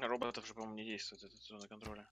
Роботов же, по-моему, не действует эта зона контроля.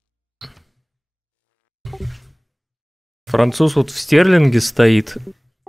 Француз вот в Стерлинге стоит,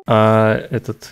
а этот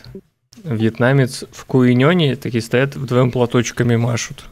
вьетнамец в Куиньоне такие стоят вдвоем платочками машут.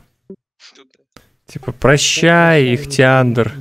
Типа, прощай, Ихтиандр.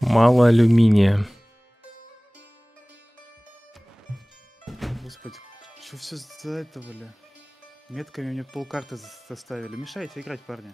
Мало алюминия. Господи, что все за этого, бля? Метками мне полкарты за- заставили. Мешаете играть, парни.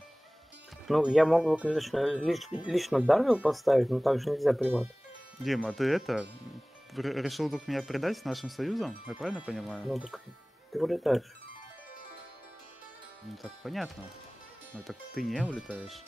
Ну, я могу, конечно, лич- лично Дарвил поставить, но также нельзя приват. Дима, ты это, решил тут меня предать с нашим союзом? Я правильно понимаю? Ну, так ты улетаешь. Ну так понятно. Ну так ты не улетаешь.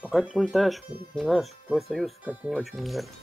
Пока ты улетаешь, знаешь, твой союз как-то не очень мне нравится.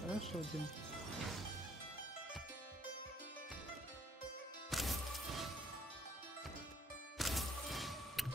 Хорошо, Дим.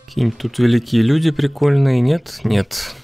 Какие-нибудь тут великие люди прикольные, нет? Нет.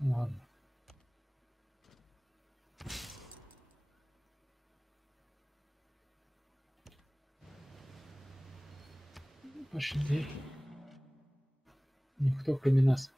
Ладно. Никто кроме нас.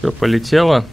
Все, полетело.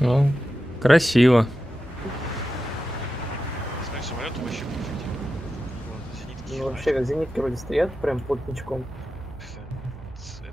Ну, красиво. Смотри, самолет вообще пофиг. Вот, зенитки Ну, вообще, как зенитки вроде стоят прям плотничком. Э,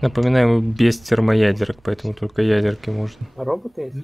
Напоминаем, без термоядерок, поэтому только ядерки можно. А роботы есть? да.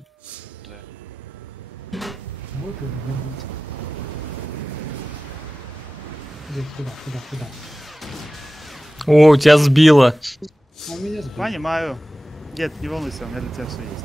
Вот и Куда, куда, куда? О, у тебя сбило. Понимаю. Нет, не волнуйся, у меня для тебя все есть.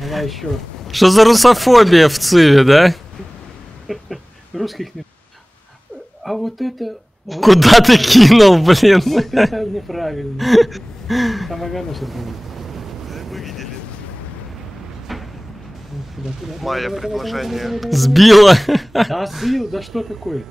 Давай еще. Что за русофобия в ЦИВе, да? Русских не... А вот это... вот Куда ты кинул, блин? Вот это неправильно. Там Агануса будет. Мы видели. Куда, куда? Давай, предложение. давай. Да, сбил, да что такое?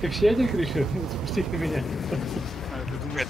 Ты все один решил? Запусти их на меня. А, ты думаешь,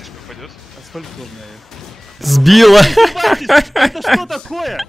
Сколько у меня их? Сбило. Издеваетесь? Это что такое?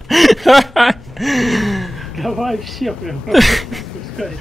Давай все прям. Пускай.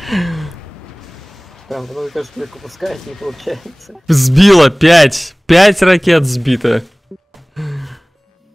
Прям, кажется, только пускаете, не получается. Сбило. Пять. Пять ракет сбито.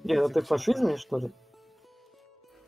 Не, ну ты в фашизме, что ли?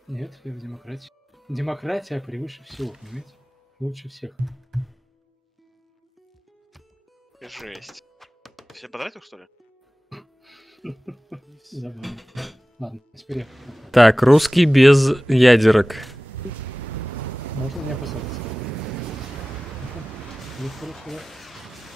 Нет, я в демократии. Демократия превыше всего, понимаете? Лучше всех. Жесть. Все потратил, что ли? Ладно, теперь я. Так, русский без ядерок. Можно не опасаться. Вот хорошо.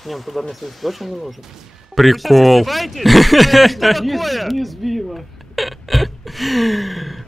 Не, ну туда мне точно не нужен. Прикол. издеваетесь? Что Не, такое? не сбило. Это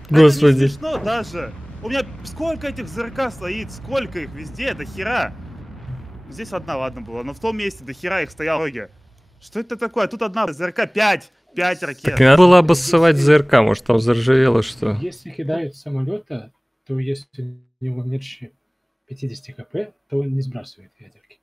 Господи. смешно даже. У меня сколько этих ЗРК стоит, сколько их везде, до хера. Здесь одна, ладно, была, но в том месте до хера их стоял в дороге. Что это такое? Тут одна ЗРК 5, 5 ракет. Так надо было обоссывать ЗРК, может там заржавело что. Если кидают с самолета, то если у него меньше 50 хп, то он не сбрасывает ядерки.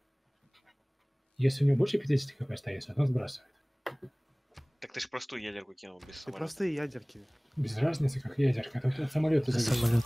Если у него больше 50 хп остается, он сбрасывает. Так ты ж простую ядерку кинул без И самолета. простые ядерки. Без разницы, как ядерка. Это от самолета Это зависит. самолет.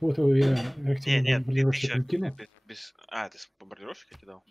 Вот его я Не, активно нет, бомбардировщик без, без- А, ты с бомбардировщика кидал?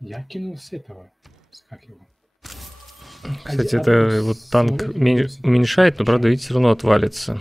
Я кинул с этого. Как его? Кстати, Один- это вот танк уменьшает, но правда, видите, все равно отвалится.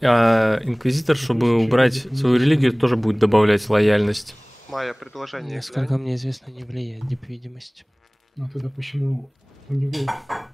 А Инквизитор, чтобы убрать свою религию, тоже будет добавлять лояльность. Майя, предложение. Насколько глянь. мне известно, не влияет дип-видимость. Ну тогда почему у него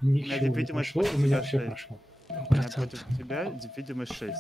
ничего не прошло, у меня все 56. прошло. У Процент. против тебя видимость 6.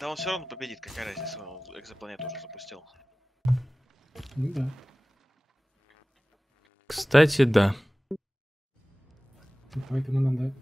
Да он все равно победит, какая разница, он экзопланету уже запустил. Ну да. Кстати, да. Поэтому надо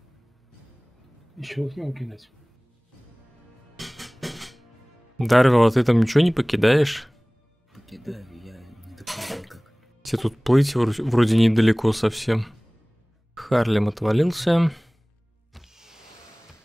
еще вот него кидать. Дарвел, а ты там ничего не покидаешь? Покидаю, я не дополнял как. Тебе тут плыть вро- вроде недалеко совсем. Харлем отвалился.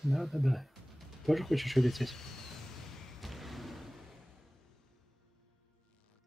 Да, да, да. Тоже хочешь улететь?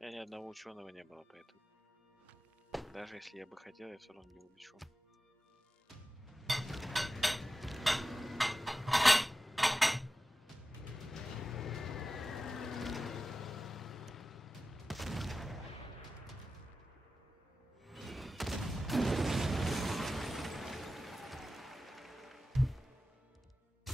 Я ни одного ученого не было, поэтому. Даже если я бы хотел, я все равно не улечу.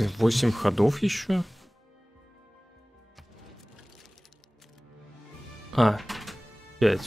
8 ходов еще? А, 5.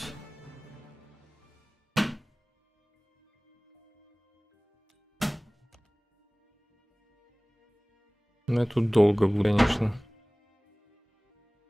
Ну, я тут долго буду, конечно.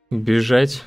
Бежать.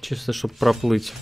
Чисто, чтобы проплыть.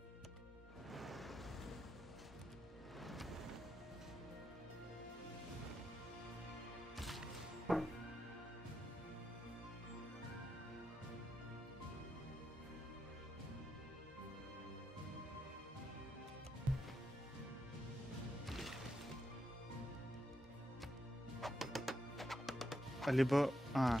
Либо... А,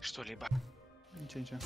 Что-либо. ничего, ничего.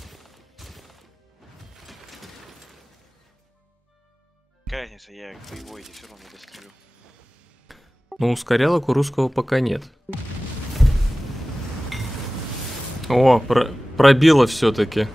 Какая разница, я боевой и все равно не дострелю. Но ускорялок у русского пока нет. О, про- пробило все-таки.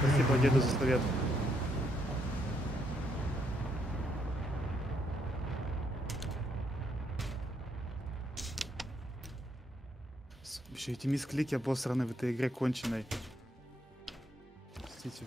Спасибо деду за совет. Еще эти мисклики обосраны в этой игре конченой. Простите.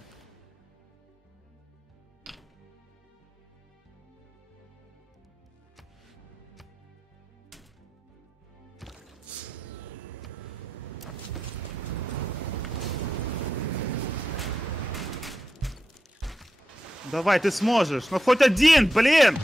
Давай, ты сможешь. Ну хоть один, блин!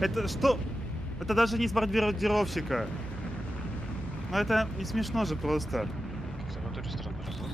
Это что? Это даже не с бомбардировщика. Ну это не смешно же просто. Разлом.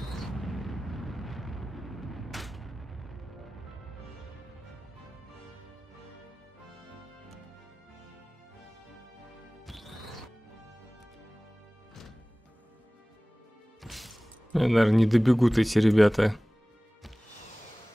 Наверное, не добегут эти ребята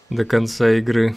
до конца игры.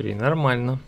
Три, нормально.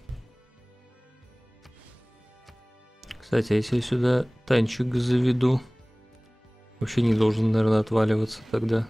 Кстати, а если я сюда танчик заведу, вообще не должен, наверное, отваливаться тогда.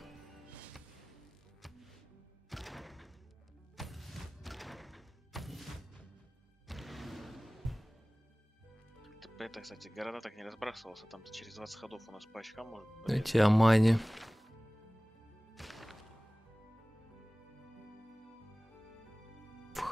Это, кстати, города так не разбрасывался. Там через 20 ходов у нас по очкам может. Эти Амани.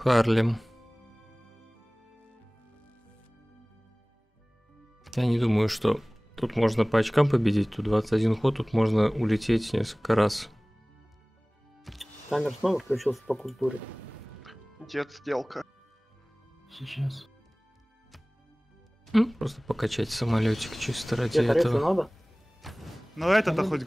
Харлем. Я не думаю, что тут можно по очкам победить. Тут 21 ход, тут можно улететь несколько раз. Таймер снова включился по культуре. Дед, сделка. Сейчас. М, Просто покачать самолетик чисто ради торец этого. надо? Ну это-то Ну. хоть...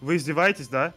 Вы издеваетесь, да?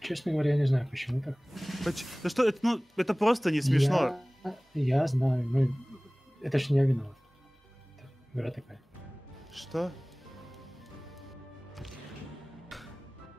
Честно говоря, я не знаю, почему так. Да что, это, ну, это просто не смешно. Я, я знаю, ну, это ж не я виноват. Это Игра такая. Что?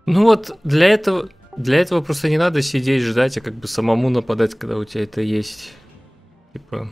Ну вот для этого, для этого просто не надо сидеть ждать, а как бы самому нападать, когда у тебя это есть. Типа,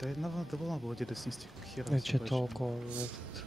Да надо, было где-то снести. к херу Ну дальше. толку,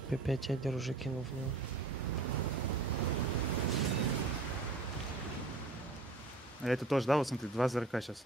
этот П5 ядер уже кинул в него. Это тоже, да, вот смотри, два ЗРК сейчас.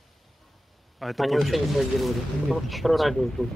А это Они вообще не реагировали. Нет, Потому что.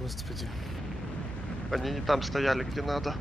Господи. Они не там стояли, где надо.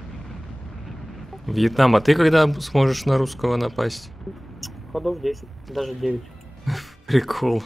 Вьетнам, а ты когда сможешь на русского напасть? Ходов 10, даже 9. Прикол.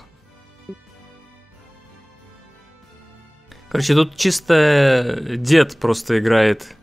Короче, тут чисто дед просто играет.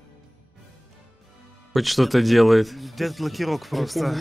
Хоть что-то делает. Дед блокировок просто.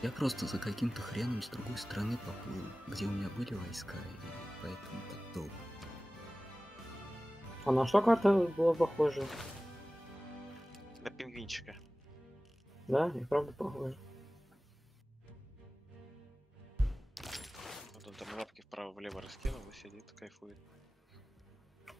Я просто за каким-то хреном с другой стороны поплыл, где у меня были войска, и поэтому так долго. А на что карта была похожа? На пингвинчика. Да, и правда похожа. Вот он там лапки вправо-влево раскинул и сидит, кайфует.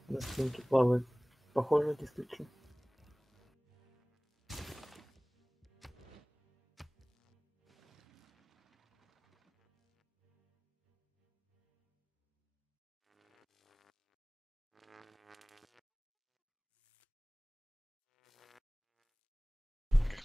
На спинке плавает. Похоже, действительно.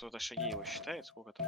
Кто-то шаги его считает? Сколько там?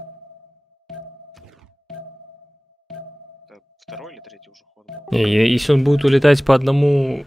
Это второй или третий уже ход был? Не, если он будет улетать по одному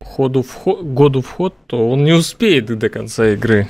ходу в ход, году в ход, то он не успеет до конца игры.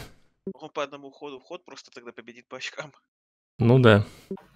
Он по одному ходу в ход просто тогда победит по очкам. Ну да.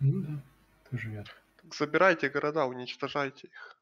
Ну да, тоже верно. Забирайте города, уничтожайте их.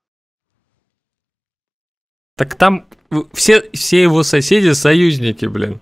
Так там все, все его соседи союзники, блин.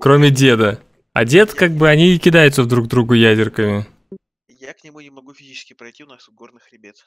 Ну, Кроме деда. А дед, как бы, они и кидаются друг другу ядерками. Я к нему не могу физически пройти, у нас горный хребет.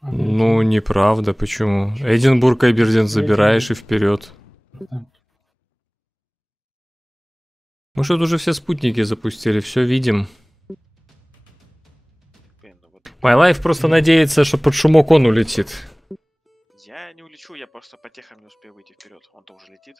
А, Ну, неправда, почему? Эдинбург, Эбердин забираешь и вперед. Мы что, тут уже все спутники запустили, все видим. Ну My Life просто надеется, что под шумок он улетит. Улечу, я просто по техам не успею выйти вперед. Он-то уже летит.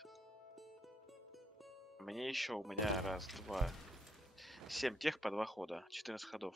Мне еще, у меня раз, два, семь тех по два хода, 14 ходов.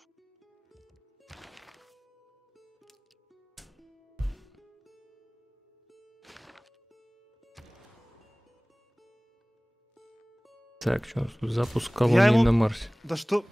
Так, что у нас тут запуск колонии ему- на Марсе. Да что?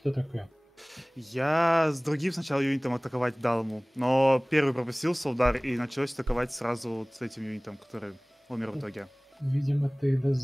Что такое? Я с другим сначала юнитом атаковать дал ему, но первый пропустился удар и началось атаковать сразу вот с этим юнитом, который умер в итоге. Видимо, ты до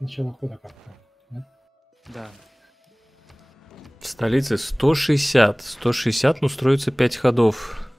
начала хода как-то. Да. В столице 160. 160, ну строится 5 ходов.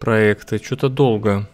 Проекта. Что-то долго.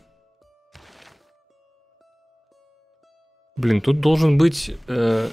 Блин, тут должен быть э,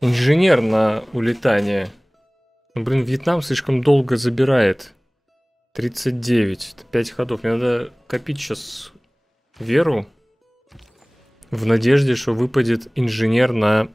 инженер на улетание. Ну, блин, Вьетнам слишком долго забирает. 39. Это 5 ходов. Мне надо копить сейчас веру. В надежде, что выпадет инженер на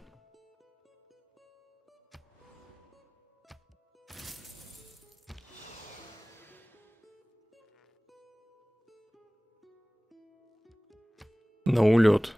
На улет.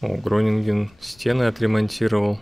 О, Гронинген стены отремонтировал.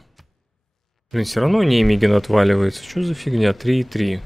Блин, все равно Неймиген отваливается. Что за фигня? 3,3.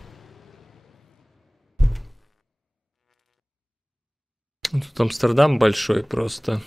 Тут Амстердам большой просто.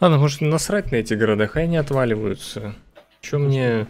Ладно, может насрать на эти города, хай они отваливаются. Че мне...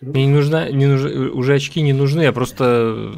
Мне не нужна, не нуж... уже очки не нужны, я просто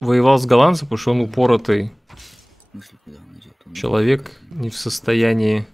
воевал с голландцем, потому что он упоротый. Человек не в состоянии.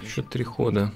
Еще три хода.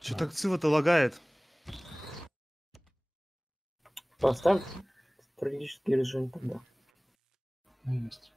Че так Цива-то лагает? Поставь стратегический режим тогда. Да, есть.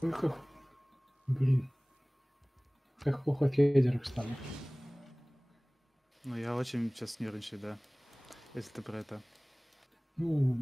Ой, как... Блин. Как плохо от лидеров стало. Ну, я очень сейчас нервничаю, да. Если ты про это. Ну,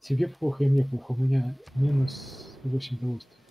тебе плохо и мне плохо. У меня минус 8 довольствия.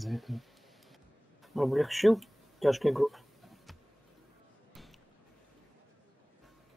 За это. Облегчил тяжкий груз.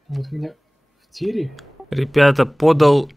Вот меня в тире Ребята, подал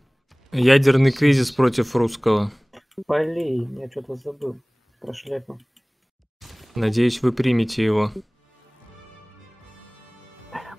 ядерный кризис против русского. Полей, я что-то забыл про шляпу. Надеюсь, вы примете его.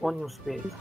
Он не успеет.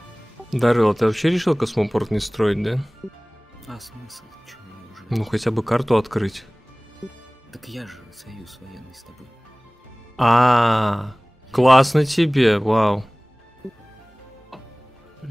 Дарыла, ты вообще решил космопорт не строить, да? А смысл? Чего уже? Ну, хотя бы карту открыть. Так я же союз военный с тобой. А, классно тебе, вау.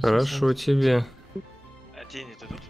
Хорошо тебе. А тени ты тут.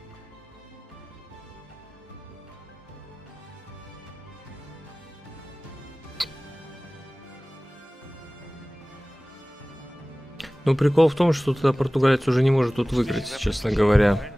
Ну, прикол в том, что тогда португалец уже не может тут выиграть, честно говоря.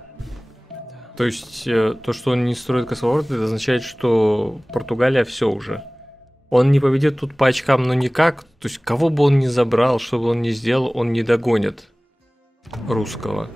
То есть, э, то, что он не строит космопорт, это означает, что Португалия все уже. Он не победит тут по очкам, но никак. То есть, кого бы он ни забрал, что бы он ни сделал, он не догонит русского.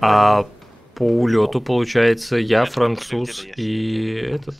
А по улету, получается, я француз и этот.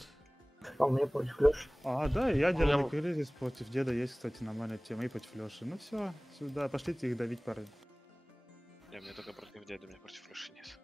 А у меня против Лёши. А, да, и ядерный меня- кризис против деда есть, кстати, нормальная тема. И против Леши. Ну все, сюда, пошлите их давить пары. Не, мне только против деда, у меня против Леши нет.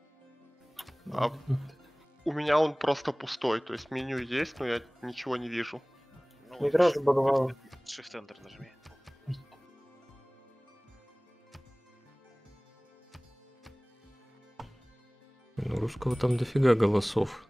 А у меня он просто пустой, то есть меню есть, но я ничего не вижу. Ну, ну Игра забаговала. Shift Enter нажми. Ну, русского там дофига голосов.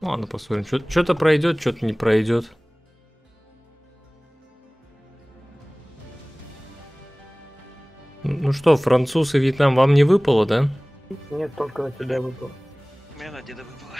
Ну, ладно, посмотрим. Что-то пройдет, что-то не пройдет. Ну, ну что, французы, Вьетнам вам не выпало, да? Нет, только на тебя выпало. Мне на деда выпало.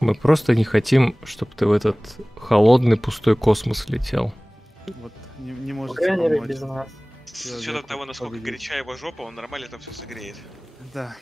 Мы просто не хотим, чтобы ты в этот холодный пустой космос летел. Вот, не, не может По крайней мере, помочь. без нас. С учетом того, насколько победить. горяча его жопа, он нормально там все согреет. Да.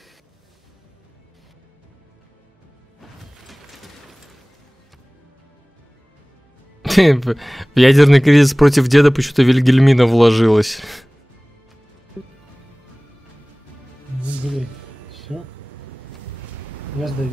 В ядерный кризис против деда почему-то Вильгельмина вложилась. Я сдаюсь.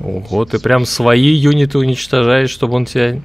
Ого, ты прям свои юниты уничтожаешь, чтобы он тебя...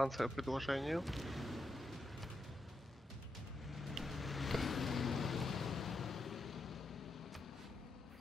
Франция предложение.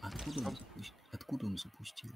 Откуда он запустил? Откуда он запустил?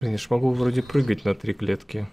Блин, я ж могу вроде прыгать на три клетки.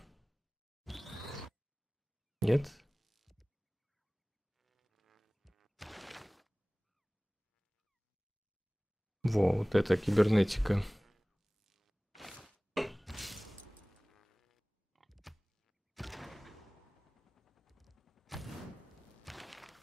Нет? Во, вот это кибернетика.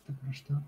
Ну что?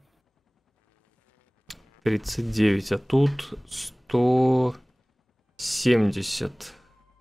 39, а тут 170.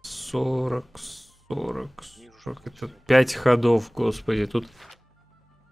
40, 40, 40. Это 5 ходов, господи. Тут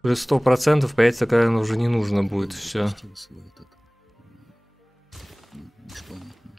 уже 100% появится, когда оно уже не нужно будет. Он Все.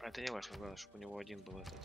А это не важно, главное, чтобы у него один был этот.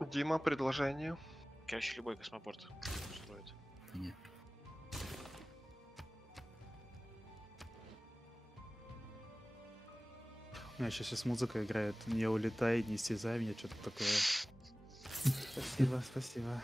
э, Дима, предложение. Короче, любой космопорт устроит. Понятно. У меня сейчас, сейчас музыка играет. Не улетай, не стезай меня, что-то такое. Спасибо, спасибо.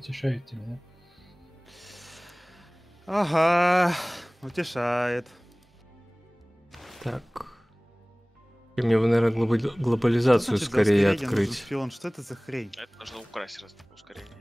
Утешает тебя, да? Ага, утешает. Так. И мне бы, наверное, глоба- глобализацию Что значит скорее открыть. шпион? Что это за хрень? Это нужно украсть раз ускорение.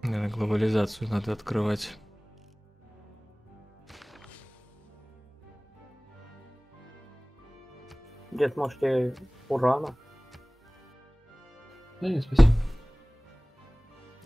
Наверное, глобализацию надо открывать. Дед, может, тебе урана? Да нет, спасибо.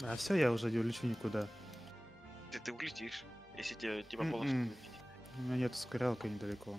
А все, я уже не улечу никуда. Ты, ты улетишь, если тебе, тебя М-м. полностью М-м. улететь. У меня нет ускорялка недалеко.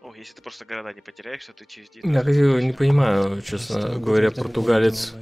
О, если ты просто города не потеряешь, то ты через 10 Я не понимаю, честно говоря, португалец.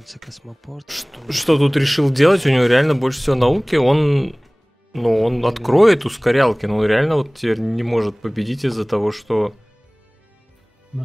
Что, что тут решил делать? У него реально больше всего науки. Он, ну, он откроет ускорялки, но он реально вот теперь не может победить из-за того, что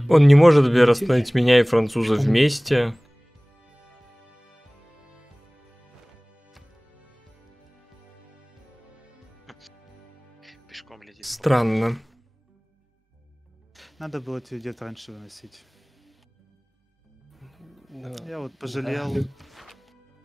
он не может например, остановить меня и француза вместе. пешком летит. Странно. Надо было тебе где-то раньше выносить. Да. Я вот пожалел.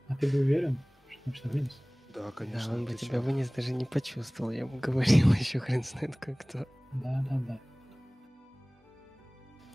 А ты был уверен, что, что вынес? Да, Да, конечно. он бы тебя вынес, даже не почувствовал. Я ему говорил еще хрен знает как-то. Да, да, да.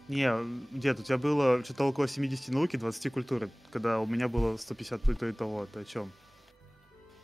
Не, дед, у тебя было что-то около 70 науки, 20 культуры, когда у меня было 150 и то и того. Ты о чем?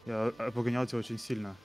Я э, погонял тебя очень сильно.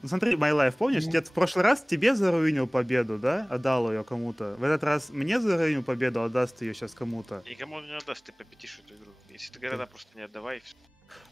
Ну смотри, My Life, помнишь, дед в прошлый раз тебе заруинил победу, да? Отдал ее кому-то. В этот раз мне заруинил победу, отдаст ее сейчас кому-то. Никому он не отдаст, ты победишь эту игру. Если ты города просто не отдавай.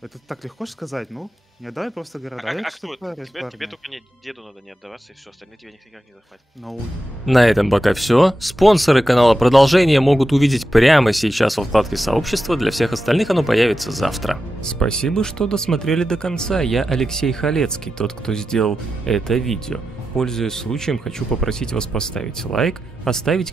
Это так легко сказать, ну? Не отдавай просто А, города. я а что-то кто? Тебе, тебе только не деду надо не отдаваться, и все, остальные тебе никак не захватят. Ну, На этом пока все. Спонсоры канала продолжения могут увидеть прямо сейчас во вкладке сообщества, для всех остальных оно появится завтра. Спасибо, что досмотрели до конца. Я Алексей Халецкий, тот, кто сделал это видео. Пользуясь случаем, хочу попросить вас поставить лайк, оставить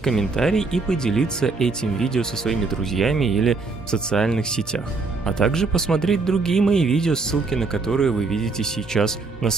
комментарий и поделиться этим видео со своими друзьями или в социальных сетях. А также посмотреть другие мои видео, ссылки на которые вы видите сейчас на